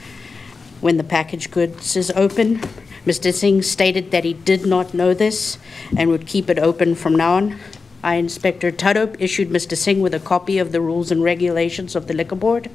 when the packaged goods is open. Mr. Singh stated that he did not know this and would keep it open from now on. I, Inspector Tudhope, issued Mr. Singh with a copy of the rules and regulations of the Liquor Board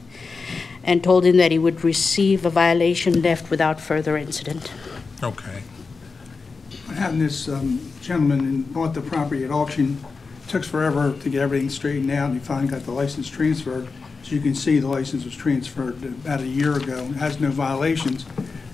and told him that he would receive a violation left without further incident. Okay. What happened, this um, gentleman bought the property at auction, took forever to get everything straightened out, and he finally got the license transferred. As you can see, the license was transferred about a year ago, and has no violations.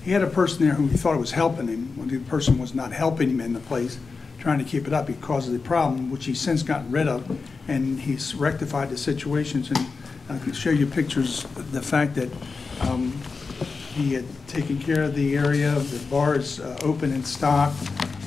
He had a person there who he thought was helping him, when the person was not helping him in the place, trying to keep it up because of the problem, which he's since gotten rid of, and he's rectified the situations, and I can show you pictures, of the fact that um, he had taken care of the area, the bar is uh, open and stocked,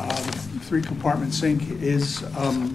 Uh, the three compartment sink is um,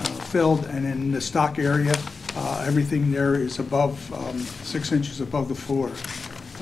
uh, filled, and in the stock area, uh, everything there is above, um, six inches above the floor.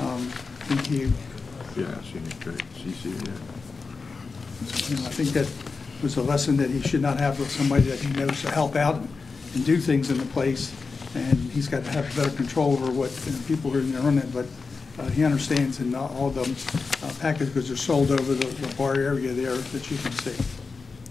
Um, I think he, Yeah, I seen it, great, CC, yeah. you know, I think that was a lesson that he should not have with somebody that he knows to help out and do things in the place, and he's got to have better control over what you know, people who are in there on it, but uh, he understands, and all the uh, packaged goods are sold over the the bar area there that you can see.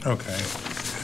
Okay.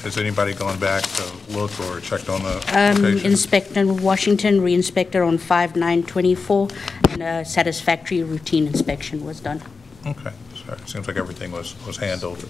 Has anybody gone back to look or checked on the Um, location? Inspector Washington, re-inspector on 5924, and a satisfactory routine inspection was done. Okay, so it seems like everything was, was handled.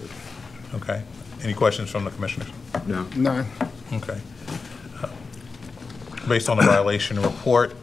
Okay. Any questions from the commissioners? No. None. Okay. Based on the violation report,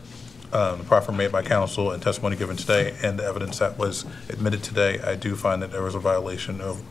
uh, the proffer made by counsel and testimony given today, and the evidence that was admitted today, I do find that there was a violation of,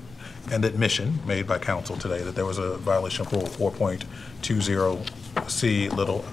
and admission made by counsel today, that there was a violation of Rule 4.20C, little,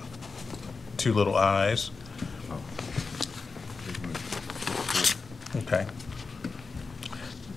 two little i's. Okay.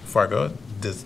Before I go, does,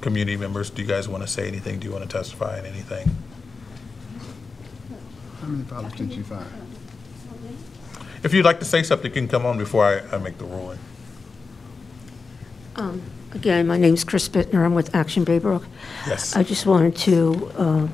community members, do you guys want to say anything? Do you want to testify in anything? How many violations did you find? If you'd like to say something, you can come on before I, I make the ruling. Um, Again, my name is Chris Bittner, I'm with Action Baybrook. Yes. I just wanted to, uh,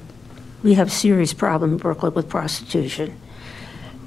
we have a serious problem in Brooklyn with prostitution.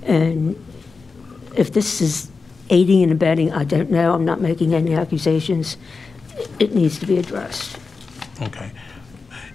And if this is aiding and abetting, I don't know, I'm not making any accusations. It needs to be addressed. Okay.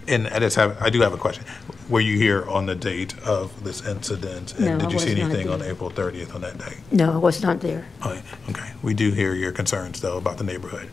And I just have, I do have a question. Were you here on the date of this incident? No, And did you see anything on. April 30th on that day? No, I was not there. Oh, Okay, we do hear your concerns, though, about the neighborhood.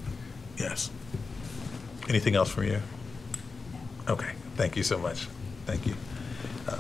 Yes. Anything else from you? Okay, thank you so much. Thank you. Uh,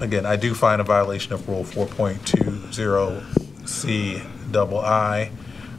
Again, I do find a violation of Rule 4.20C double I,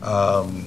um,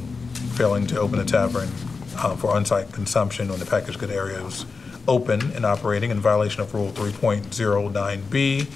failing to open a tavern uh, for on-site consumption when the packaged good area is open and operating, in violation of Rule 3.09B,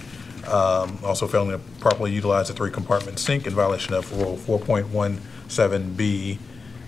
um, also failing to properly utilize a three-compartment sink, in violation of Rule 4.17B,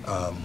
um,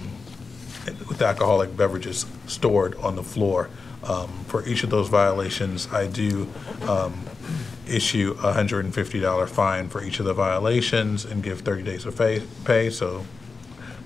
with alcoholic beverages stored on the floor. Um, For each of those violations, I do um, issue a $150 fine for each of the violations and give 30 days of pay, so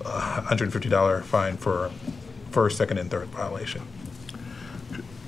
a $150 fine for first, second, and third violation.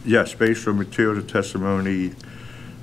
Yes, based on material testimony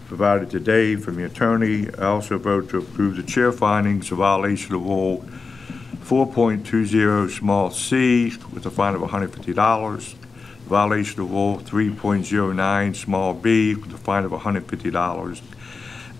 provided today from the attorney, I also vote to approve the chair findings of violation of Rule 4.20 small c with a fine of $150, violation of Rule 3.09 small b with a fine of $150,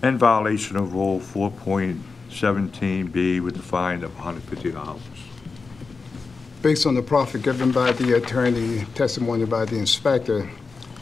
and violation of Rule 4.17b with a fine of $150. Based on the profit given by the attorney, testimony by the inspector,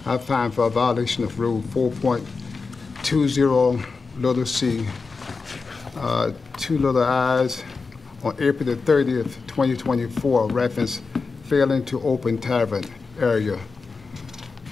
I find for a violation of Rule 4.20 little c, uh, two little i's, on April the 30th, 2024, reference failing to open tavern area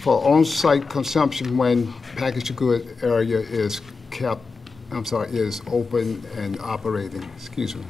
for on-site consumption when packaged good area is kept, I'm sorry, is open and operating, excuse me.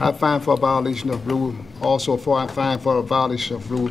I find for a violation of rule, also for, I find for a violation of Rule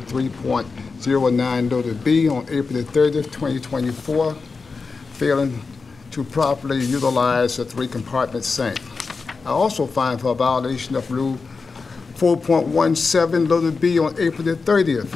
3.09 little b on April the 30th, 2024, failing to properly utilize the three-compartment sink. I also find for a violation of Rule 4.17 little b on April the 30th,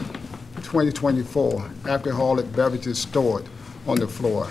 2024, alcoholic beverages stored on the floor.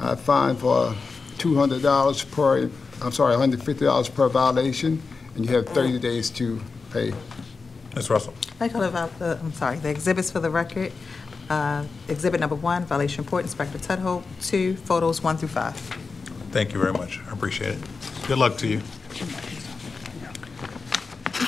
I find for $200 per, I'm sorry, $150 per violation, and you have 30 days to pay. Ms. Russell? I call about the, I'm sorry, the exhibits for the record. Uh, Exhibit number one, violation report, Inspector Tudhope. Two, photos one through five. Thank you very much. I appreciate it. Good luck to you.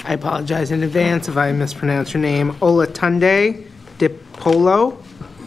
I apologize in advance if I mispronounce your name. Olatunde DiPolo,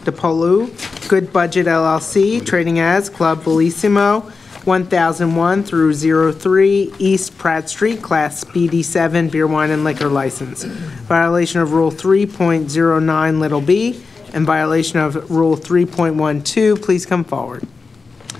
DiPolo, Good Budget LLC, trading as Club Bellissimo, 1001 through 03 East Pratt Street, Class BD7 Beer, Wine, and Liquor License. Violation of Rule 3.09 little b and violation of Rule 3.12. Please come forward.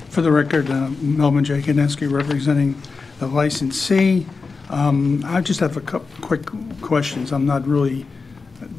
For the record, uh, Melvin J. Kodenski representing the licensee. Um, I just have a couple quick questions. I'm not really,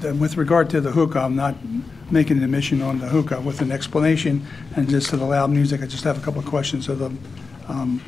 uh, with regard to the hookah, I'm not making an admission on the hookah with an explanation. And just to the loud music, I just have a couple of questions of the um,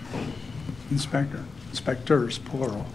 inspector, inspectors, plural.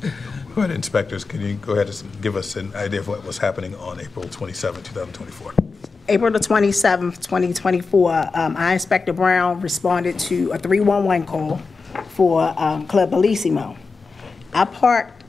Go ahead, inspectors, can you go ahead and give us an idea of what was happening on April 27, 2024? April the 27th, 2024, um, I, Inspector Brown, responded to a 311 call for um, Club Bellissimo. I parked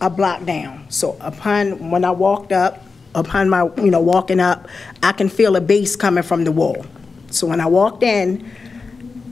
a block down, so upon, when I walked up, upon my, you know, walking up, I can feel a bass coming from the wall. So when I walked in,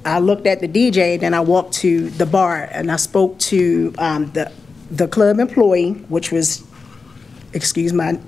I looked at the DJ, then I walked to the bar, and I spoke to um, the, the club employee, which was, excuse my,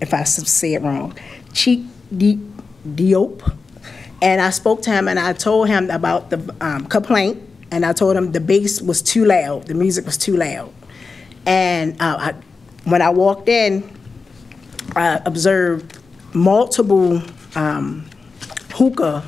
if I say it wrong, Cheikh Di- Diop. And I spoke to him, and I told him about the um, complaint, and I told him the bass was too loud, the music was too loud. And uh, I, when I walked in, I observed multiple um, hookah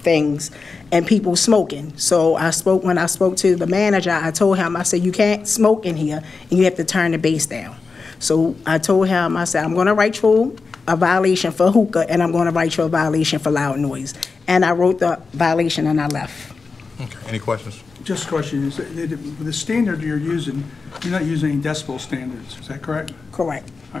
things and people smoking. So I spoke, when I spoke to the manager, I told him, I said, you can't smoke in here, and you have to turn the bass down. So I told him, I said, I'm gonna write you a violation for hookah, and I'm gonna write you a violation for loud noise. And I wrote the violation and I left. Okay, any questions? Just a question, is the the standard you're using, you're not using any decibel standards, is that correct? Correct. All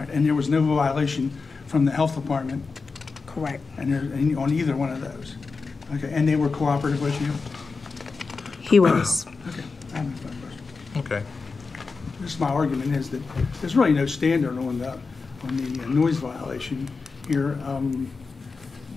right, and there was no violation from the health department? Correct. And there, and on either one of those? Okay, and they were cooperative with you? He was. Okay, I have no further questions. Okay. Just my argument is that there's really no standard on the, on the noise violation here. Um,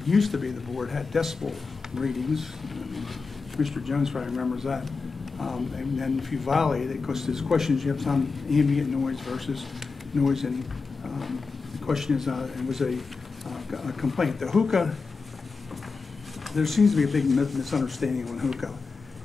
Used to be the board had decibel readings. Mr. Jones probably remembers that. Um, And then if you violate it, because there's questions, you have some ambient noise versus noise, and um, the question is, uh, it was a uh, a complaint. The hookah, there seems to be a big mi- misunderstanding on hookah,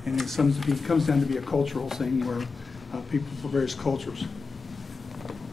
and it comes, it comes down to be a cultural thing where uh, people from various cultures.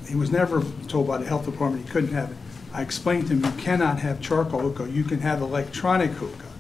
He was never told by the health department he couldn't have it. I explained to him, you cannot have charcoal hookah, you can have electronic hookah.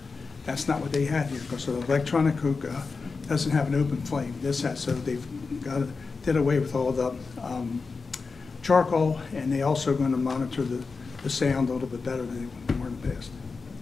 That's not what they had here, because the electronic hookah doesn't have an open flame. This has, so they've got, did away with all the um, charcoal, and they also going to monitor the, the sound a little bit better than they were in the past.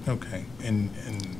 Okay, and, and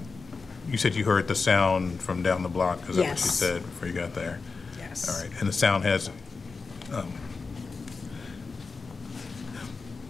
you said you heard the sound from down the block, is that what you Yes. said before you got there? Yes. All right, and the sound has, um,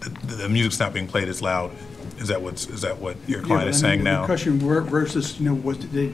the, the music's not being played as loud, is that what's, is that what your client but is I mean, saying the now? question ver- versus, you know, what did they,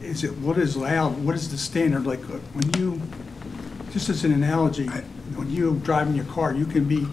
is it, what is loud, what is the standard, like, uh, when you, just as an analogy, when you're driving your car, you can be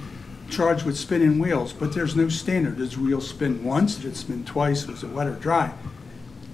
charged with spinning wheels, but there's no standard, does wheel spin once, did it spin twice, was it wet or dry?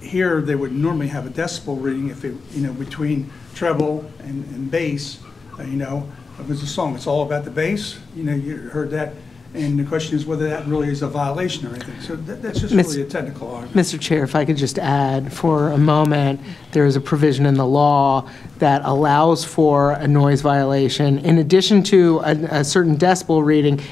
Here, they would normally have a decibel reading if it, you know, between treble and, and bass, uh, you know, it was a song, it's all about the bass, you know, you heard that, and the question is whether that really is a violation or anything, so that, that's just Miss- really a technical argument. Mr. Chair, if I could just add for a moment, there is a provision in the law that allows for a noise violation. In addition to a, a certain decibel reading,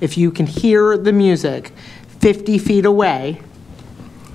if you can hear the music 50 feet away,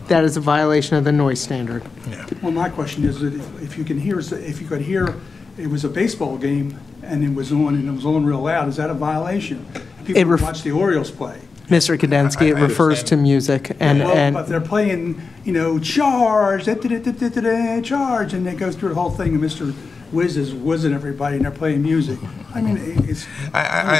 that is a violation of the noise standard. Yeah. Well, my question is that if- if you can hear, if you could hear, it was a baseball game and it was on, and it was on real loud, is that a violation? People It ref- watch the Orioles play. Mr. Kodenski, it I refers to music, and, Well, and But they're playing, you know, charge, da, da, da, da, da, da, da, charge, and it goes through the whole thing, and Mr. Wiz is whizzing everybody, and they're playing music. I mean, it's. I, I I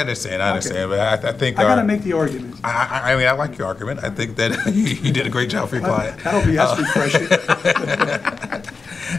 understand, I understand, but I, I think. I gotta our- make the argument. I, I, mean, I like your argument. I think that you did a great job for your client. That'll be, that's Uh, refreshing.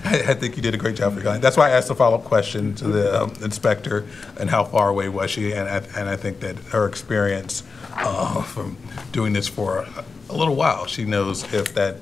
I, I think you did a great job for your client. That's why I asked the follow-up question to the um, inspector, and how far away was she? And I, and I think that her experience uh, from doing this for a little while, she knows if that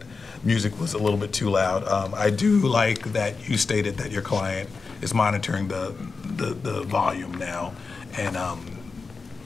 music was a little bit too loud. Um, I do like that you stated that your client is monitoring the, the, the volume now, and, um,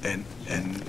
and, and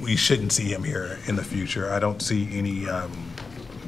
we shouldn't see him here in the future. I don't see any, um,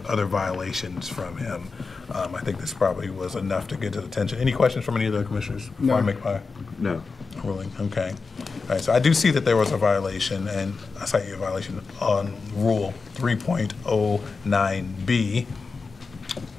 other violations from him. Um, I think this probably was enough to get his attention. Any questions from any of the commissioners before I No. make my No. ruling? Okay. All right, so I do see that there was a violation, and I cite you a violation on Rule 3.09B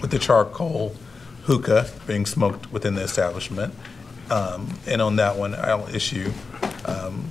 with the charcoal hookah being smoked within the establishment. Um, And on that one, I'll issue um,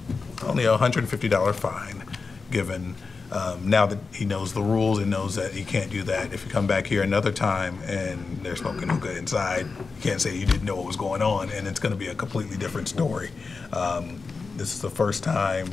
only a $150 fine, given um, now that he knows the rules and knows that he can't do that. If you come back here another time and they're smoking hookah inside, you can't say you didn't know what was going on, and it's going to be a completely different story. Um, This is the first time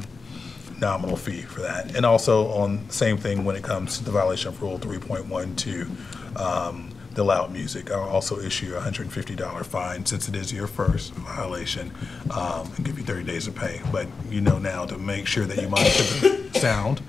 nominal fee for that. And also on, same thing when it comes to the violation of Rule 3.12, um, the loud music. I'll also issue a $150 fine since it is your first violation um, and give you 30 days to pay. But you know now to make sure that you monitor the sound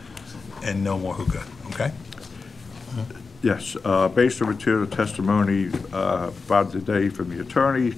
and no more hookah, okay? Yes, uh, based on material testimony uh, provided today from the attorney,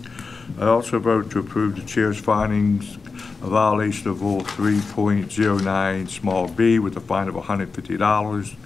I also vote to approve the chair's findings of violation of Rule 3.09, small b, with a fine of $150,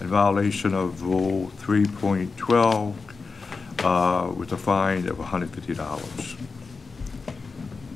and violation of Rule 3.12 uh, with a fine of $150.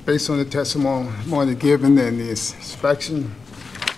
Based on the testimony given and the inspection,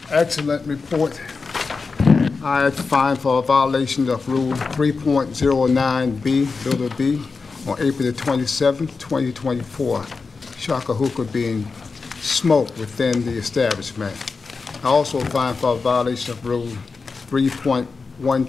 excellent report. I had fined for a violation of Rule 3.09B, little b, on April the 27th, 2024. Shaka being smoked within the establishment. I also fined for a violation of Rule 3.12 on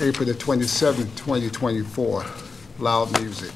April the 27th, 2024, loud music.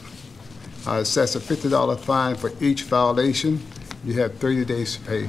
I assess a $50 fine for each violation. You have 30 days to pay.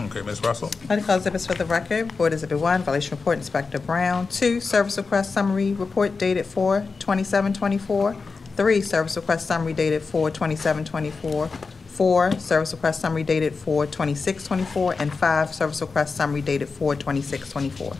Okay, Ms. Russell? Medical exhibits for the record. Board Exhibit 1, violation report, Inspector Brown. 2, service request summary report dated 4/27/24. 3, service request summary dated 4/27/24. 4, service request summary dated 4/26/24. And 5, service request summary dated 4/26/24.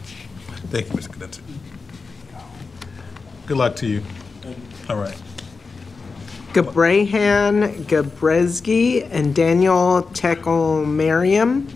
Thank you, Mr. Kodenski. Good luck to you. All right. Gabrahan Gabrezgi and Daniel Tekelmariam,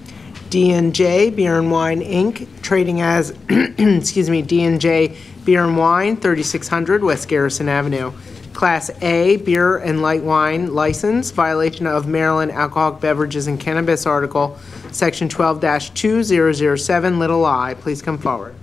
D and J Beer and Wine Inc., trading as, excuse me, D and J Beer and Wine, 3600 West Garrison Avenue. Class A Beer and Light Wine License, violation of Maryland Alcoholic Beverages and Cannabis Article, Section 12-2007, little i. Please come forward.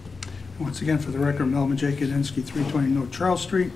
Once again, for the record, Melvin J. Kodenski, 320 North Charles Street.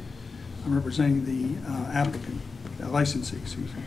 I'm representing the uh, applicant, uh, licensee, excuse me.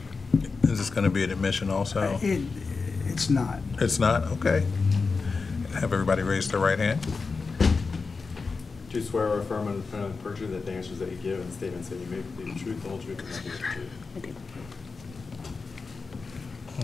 Is this going to be an admission also? It, it's not. It's not? Okay. Have everybody raise their right hand? Do you swear or affirm under penalty of perjury that the answers that you give and statements that you make will be the truth, the whole truth, and nothing but the truth?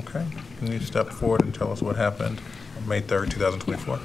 Okay. Can you step forward and tell us what happened on May 3rd, 2024?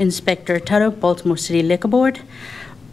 Inspector Tudhope, Baltimore City Liquor Board.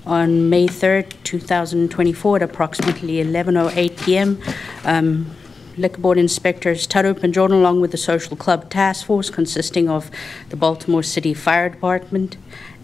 On May 3rd, 2024, at approximately 11:08 PM, um, Liquor Board Inspectors Tudhope and Jordan, along with the Social Club Task Force consisting of the Baltimore City Fire Department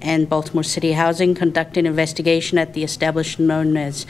and Baltimore City Housing, conducted an investigation at the establishment known as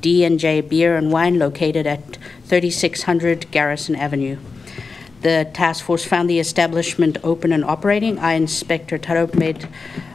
D and J Beer and Wine located at 3600 Garrison Avenue. The task force found the establishment open and operating. I, Inspector Tudhope, made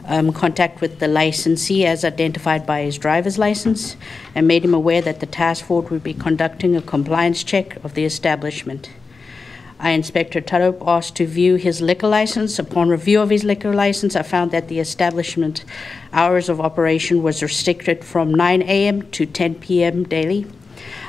um, contact with the licensee as identified by his driver's license and made him aware that the task force would be conducting a compliance check of the establishment. I, Inspector Tudhope, asked to view his liquor license. Upon review of his liquor license, I found that the establishment hours of operation was restricted from 9 a.m. to 10 p.m. daily.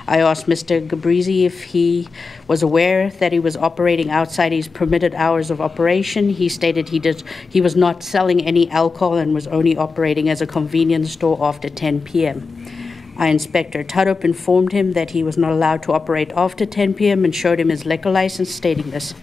I asked Mr. Gabrizi if he was aware that he was operating outside his permitted hours of operation. He stated he did he was not selling any alcohol and was only operating as a convenience store after 10 p.m. I, Inspector Tudhope, informed him that he was not allowed to operate after 10 p.m. and showed him his liquor license stating this.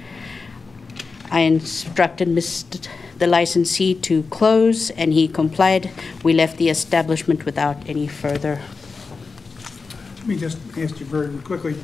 I instructed Mr. the licensee to close, and he complied. We left the establishment without any further Let me just ask you very quickly,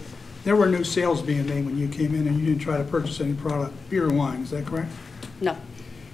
there were no sales being made when you came in, and you didn't try to purchase any product, beer or wine, is that correct? No,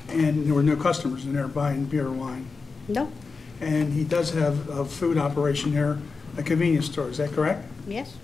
And there were no customers in there buying beer or wine? no, And he does have a food operation there, a convenience store, is that correct? yes,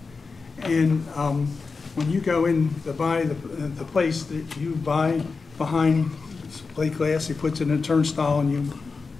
And um, when you go in to buy the, the place that you buy behind plate glass, he puts it in a turnstile and you,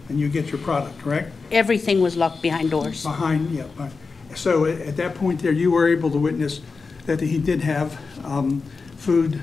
and you get your product, correct? everything was locked behind doors. Behind, yeah. behind. So at at that point there, you were able to witness that he did have um, food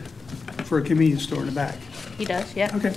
for a convenience store in the back? He does, yeah. Okay.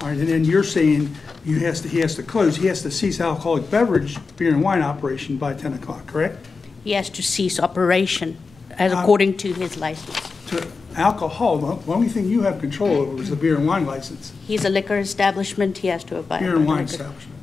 All right, and then you're saying you has to, he has to close, he has to cease alcoholic beverage, beer and wine operation by 10 o'clock, correct? He has to cease operation, as Uh, according to his license. To alcohol, the the only thing you have control over is the beer and wine license, He's a liquor establishment, he has to abide. beer and by the wine liquor- establishment.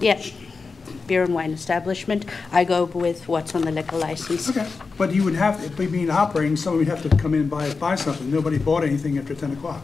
Yeah, beer and wine establishment. I go with what's on the liquor license. Okay, but you would have, if we being operating, someone would have to come in and buy, buy something. Nobody bought anything after 10 o'clock.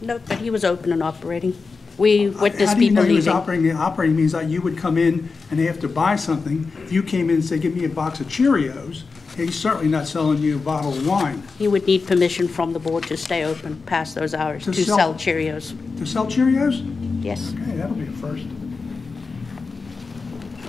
No, but he was open and operating. We witnessed How do you know he was leaving. operating? Operating means that you would come in and they have to buy something. If you came in and say, give me a box of Cheerios, he's certainly not selling you a bottle of wine. He would need permission from the board to stay open past those hours To to sell- sell Cheerios. To sell Cheerios? Yes. Okay, that'll be a first.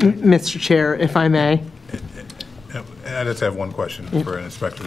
M- Mr. Chair, if I may. I just have one question for an inspector.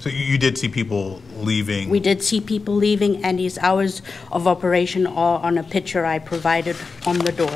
So you, you did see people leaving? We did see people leaving, and his hours of operation are on a picture I provided on the door.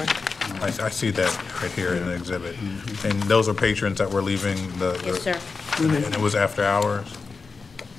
I, I see that right here in the exhibit. And those are patrons that were leaving the? the- Yes, sir. And it was after hours?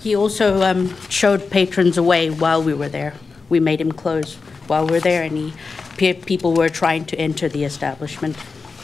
He also um, showed patrons away while we were there. We made him close while we were there, and he, pe- people were trying to enter the establishment.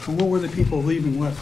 And what were the people leaving with?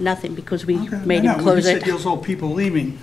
Nothing, because we Okay. made No, him no, close When it. you said those old people leaving,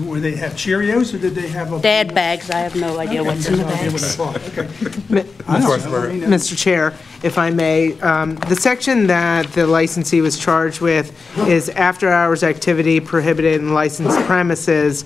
were they have Cheerios or did they have a? They had bags, I have no idea Okay, what's in the no bags. Okay. Mi- I don't know, I mean, Mr. Chair, if I may, um, the section that the licensee was charged with is after-hours activity prohibited in licensed premises.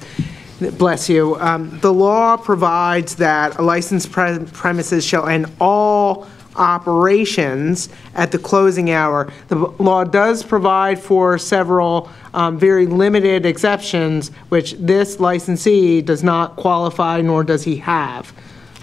Bless you. Um, The law provides that a licensed pre- premises shall end all operations at the closing hour. The law does provide for several um, very limited exceptions, which this licensee does not qualify, nor does he have.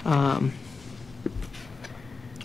Um,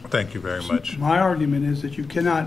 Thank you very much. My argument is that you cannot,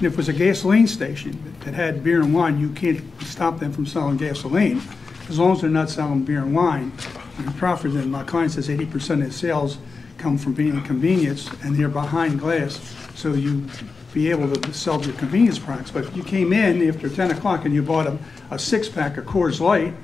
if it was a gasoline station that had beer and wine, you can't stop them from selling gasoline. As long as they're not selling beer and wine, and profit, then my client says eighty percent of his sales come from being a convenience, and they're behind glass, so you be able to sell your convenience products. But if you came in after ten o'clock and you bought a, a six-pack of Coors Light,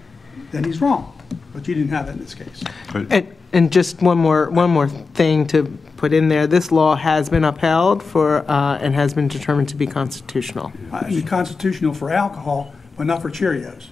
then he's wrong. But you didn't have that in this case. And, and just one more, one more thing to put in there. This law has been upheld for, uh, and has been determined to be constitutional. Uh, It's constitutional for alcohol, but not for Cheerios.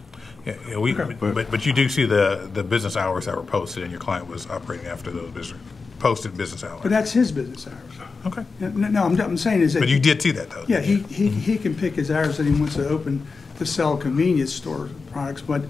Yeah, yeah, we, but, but you do see the, the business hours that were posted and your client was operating after those business, posted business hours. But that's his business hours. Okay. No, no, I'm, I'm saying is that. But you did see that though? Yeah, he, he, he can pick his hours that he wants to open to sell convenience store products, but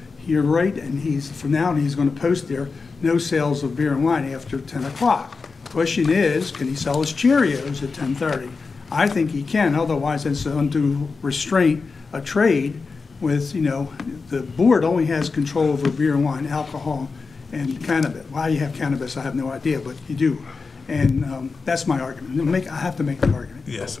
you're right, and he's, from now on, he's gonna post there, no sales of beer and wine after ten o'clock. Question is, can he sell his Cheerios at ten thirty? I think he can, otherwise it's undue restraint, a trade with, you know, the board only has control over beer and wine, alcohol, and cannabis. Why you have cannabis, I have no idea, but you do. And, um, that's my argument. Make, I have to make the argument. Yes,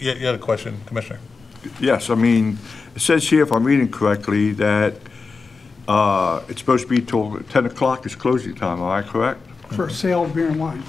you, you had a question, Commissioner? Yes, I mean, it says here, if I'm reading correctly, that uh, it's supposed to be till 10 o'clock is closing time, am I correct? For sale of beer and wine.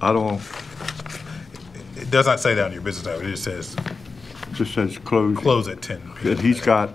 I don't, It does not say that on your business hours, it just says just says close. close at ten. That he's got,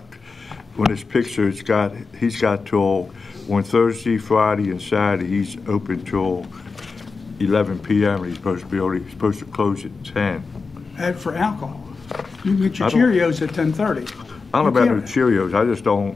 on his picture, it's got, he's got till, on Thursday, Friday, and Saturday, he's open till 11 PM, and he's supposed to be only, he's supposed to close at 10. Add for alcohol. You can get your I don't- Cheerios at ten thirty. I don't know about the Cheerios, I just don't,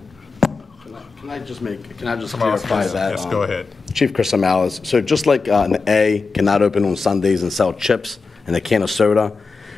Can I just make, can I just Come clarify yes, that? yes, um, go ahead. Chief Chris Amalis, so just like uh, an A cannot open on Sundays and sell chips and a can of soda,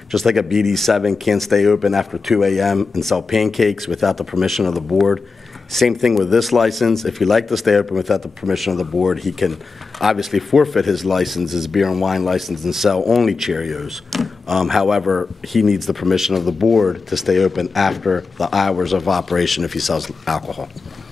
just like a BD7 can't stay open after 2 AM and sell pancakes without the permission of the board, Same thing with this license. If he'd like to stay open without the permission of the board, he can obviously forfeit his license, his beer and wine license, and sell only Cheerios. Um, However, he needs the permission of the board to stay open after the hours of operation if he sells alcohol.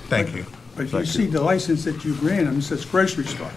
Thank you. But you see, the license that you granted him says grocery store.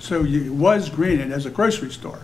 So it was granted as a grocery store.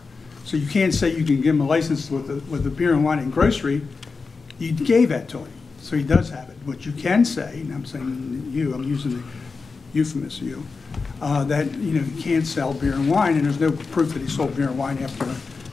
So you can't say you can give him a license with the, with the beer and wine and grocery. You gave that to him, so he does have it. What you can say, and I'm saying you, I'm using the euphemism you, uh, that, you know, he can't sell beer and wine, and there's no proof that he sold beer and wine after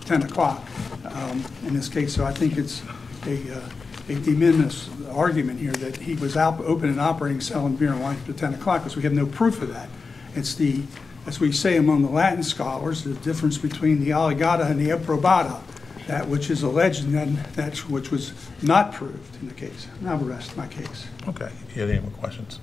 10 o'clock um, in this case. So I think it's a, uh, a de minimis argument here that he was out, open and operating, selling beer and wine after 10 o'clock, because we have no proof of that. It's the, as we say among the Latin scholars, the difference between the allegata and the approbata, that which is alleged and then that which was not proved in the case. And I'll rest my case. Okay. You have any more questions?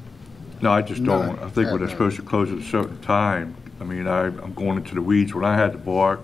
No, I just don't, I think when they're supposed to close at a certain time, I mean, I, I'm going into the weeds. When I had the bar,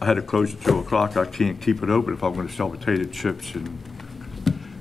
I had to close at two o'clock. I can't keep it open if I'm gonna sell potato chips and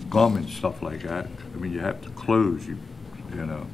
gum and stuff like that. I mean, you have to close, you, you know.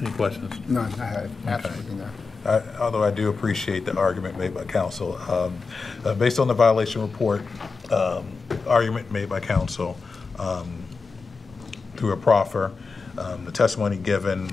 Any questions? None, I have, absolutely none. I- Although I do appreciate the argument made by counsel. um, uh, Based on the violation report, um, argument made by counsel um, through a proffer, um, the testimony given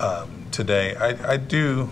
um, today, I I do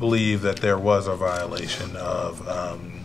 believe that there was a violation of um,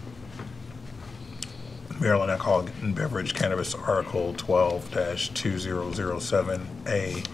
Maryland Alcoholic and Beverage Cannabis Article 12-2007A,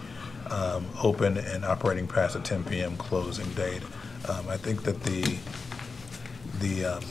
um, open and operating past a 10 PM closing date. Um, I think that the, the um,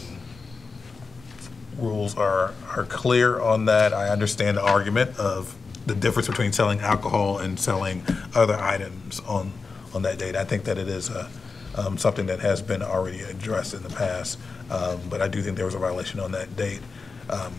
rules are, are clear on that. I understand the argument of the difference between selling alcohol and selling other items on, on that date. I think that it is a, um, something that has been already addressed in the past, um, but I do think there was a violation on that date. Um,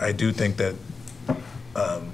I do think that um,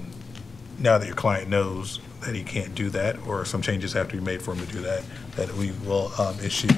now that your client knows that he can't do that, or some changes have to be made for him to do that, that we will um, issue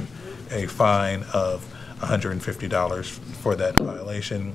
a fine of $150 for that violation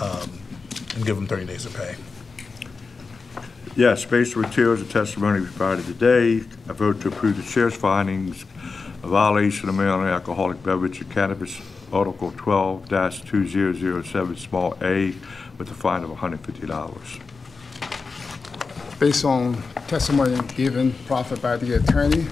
um, and give him 30 days to pay. Yes, based on materials and testimony provided today, I vote to approve the chair's findings of violation of Maryland Alcoholic Beverage and Cannabis Article 12-2007, small a, with a fine of $150. Based on testimony given proffered by the attorney,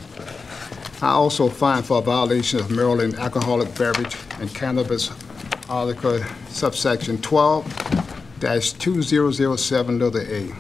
I also find for a violation of Maryland Alcoholic Beverage and Cannabis Article subsection 12-2007, letter A,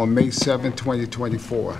on May 7, 2024,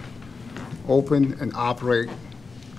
open and operate,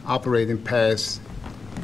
operating past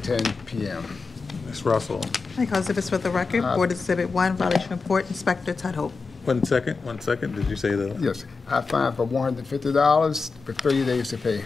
10 p.m. Ms. Russell? I call exhibits for the record. Uh, Board Exhibit 1, violation report, Inspector Tudhope. One second, one second, did you say that? Yes, I find for $150 for 30 days to pay.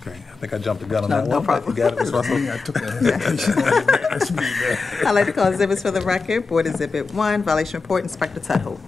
Okay, I think I jumped the gun on No- that no one. problem. You got it, Ms. Russell? I took that. That's me, man. I'd like to call exhibits for the record. Board Exhibit 1, violation report, Inspector Tudhope.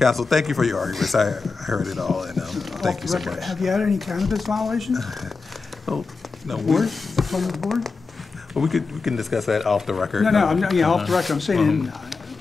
Counsel, thank you for your arguments. I I heard it all, and um, thank you so much. Have you had any cannabis violations? Oh, no, we, Board, from the board? well, we could, we can discuss that off the record. No, no, I'm, not- yeah, off the Uh-huh. record, I'm saying,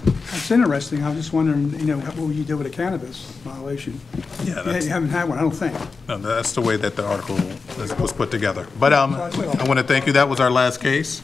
it's interesting, I was just wondering, you know, what would you do with a cannabis violation? Yeah, You that's- you haven't had one, I don't think. No, that's the way that the article was, was put together. But um, I want to thank you. That was our last case.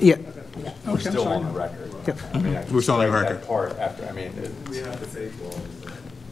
Yeah. We're Okay, I'm still sorry. on the record. Yep. I mean, I can We're still on the strike that record. Part after, I mean, it- we have to say.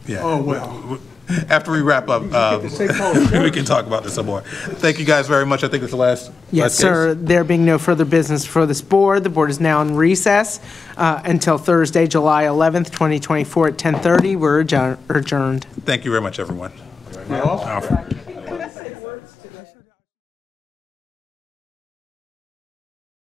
Yeah. Oh, well. After we wrap up, um, we can talk about this some more. Thank you guys very much. I think it's the last. Yes, last case. sir. There being no further business for this board, the board is now in recess uh, until Thursday, July 11th, 2024 at 10:30. We're adjourned. Thank you very much, everyone. Yeah.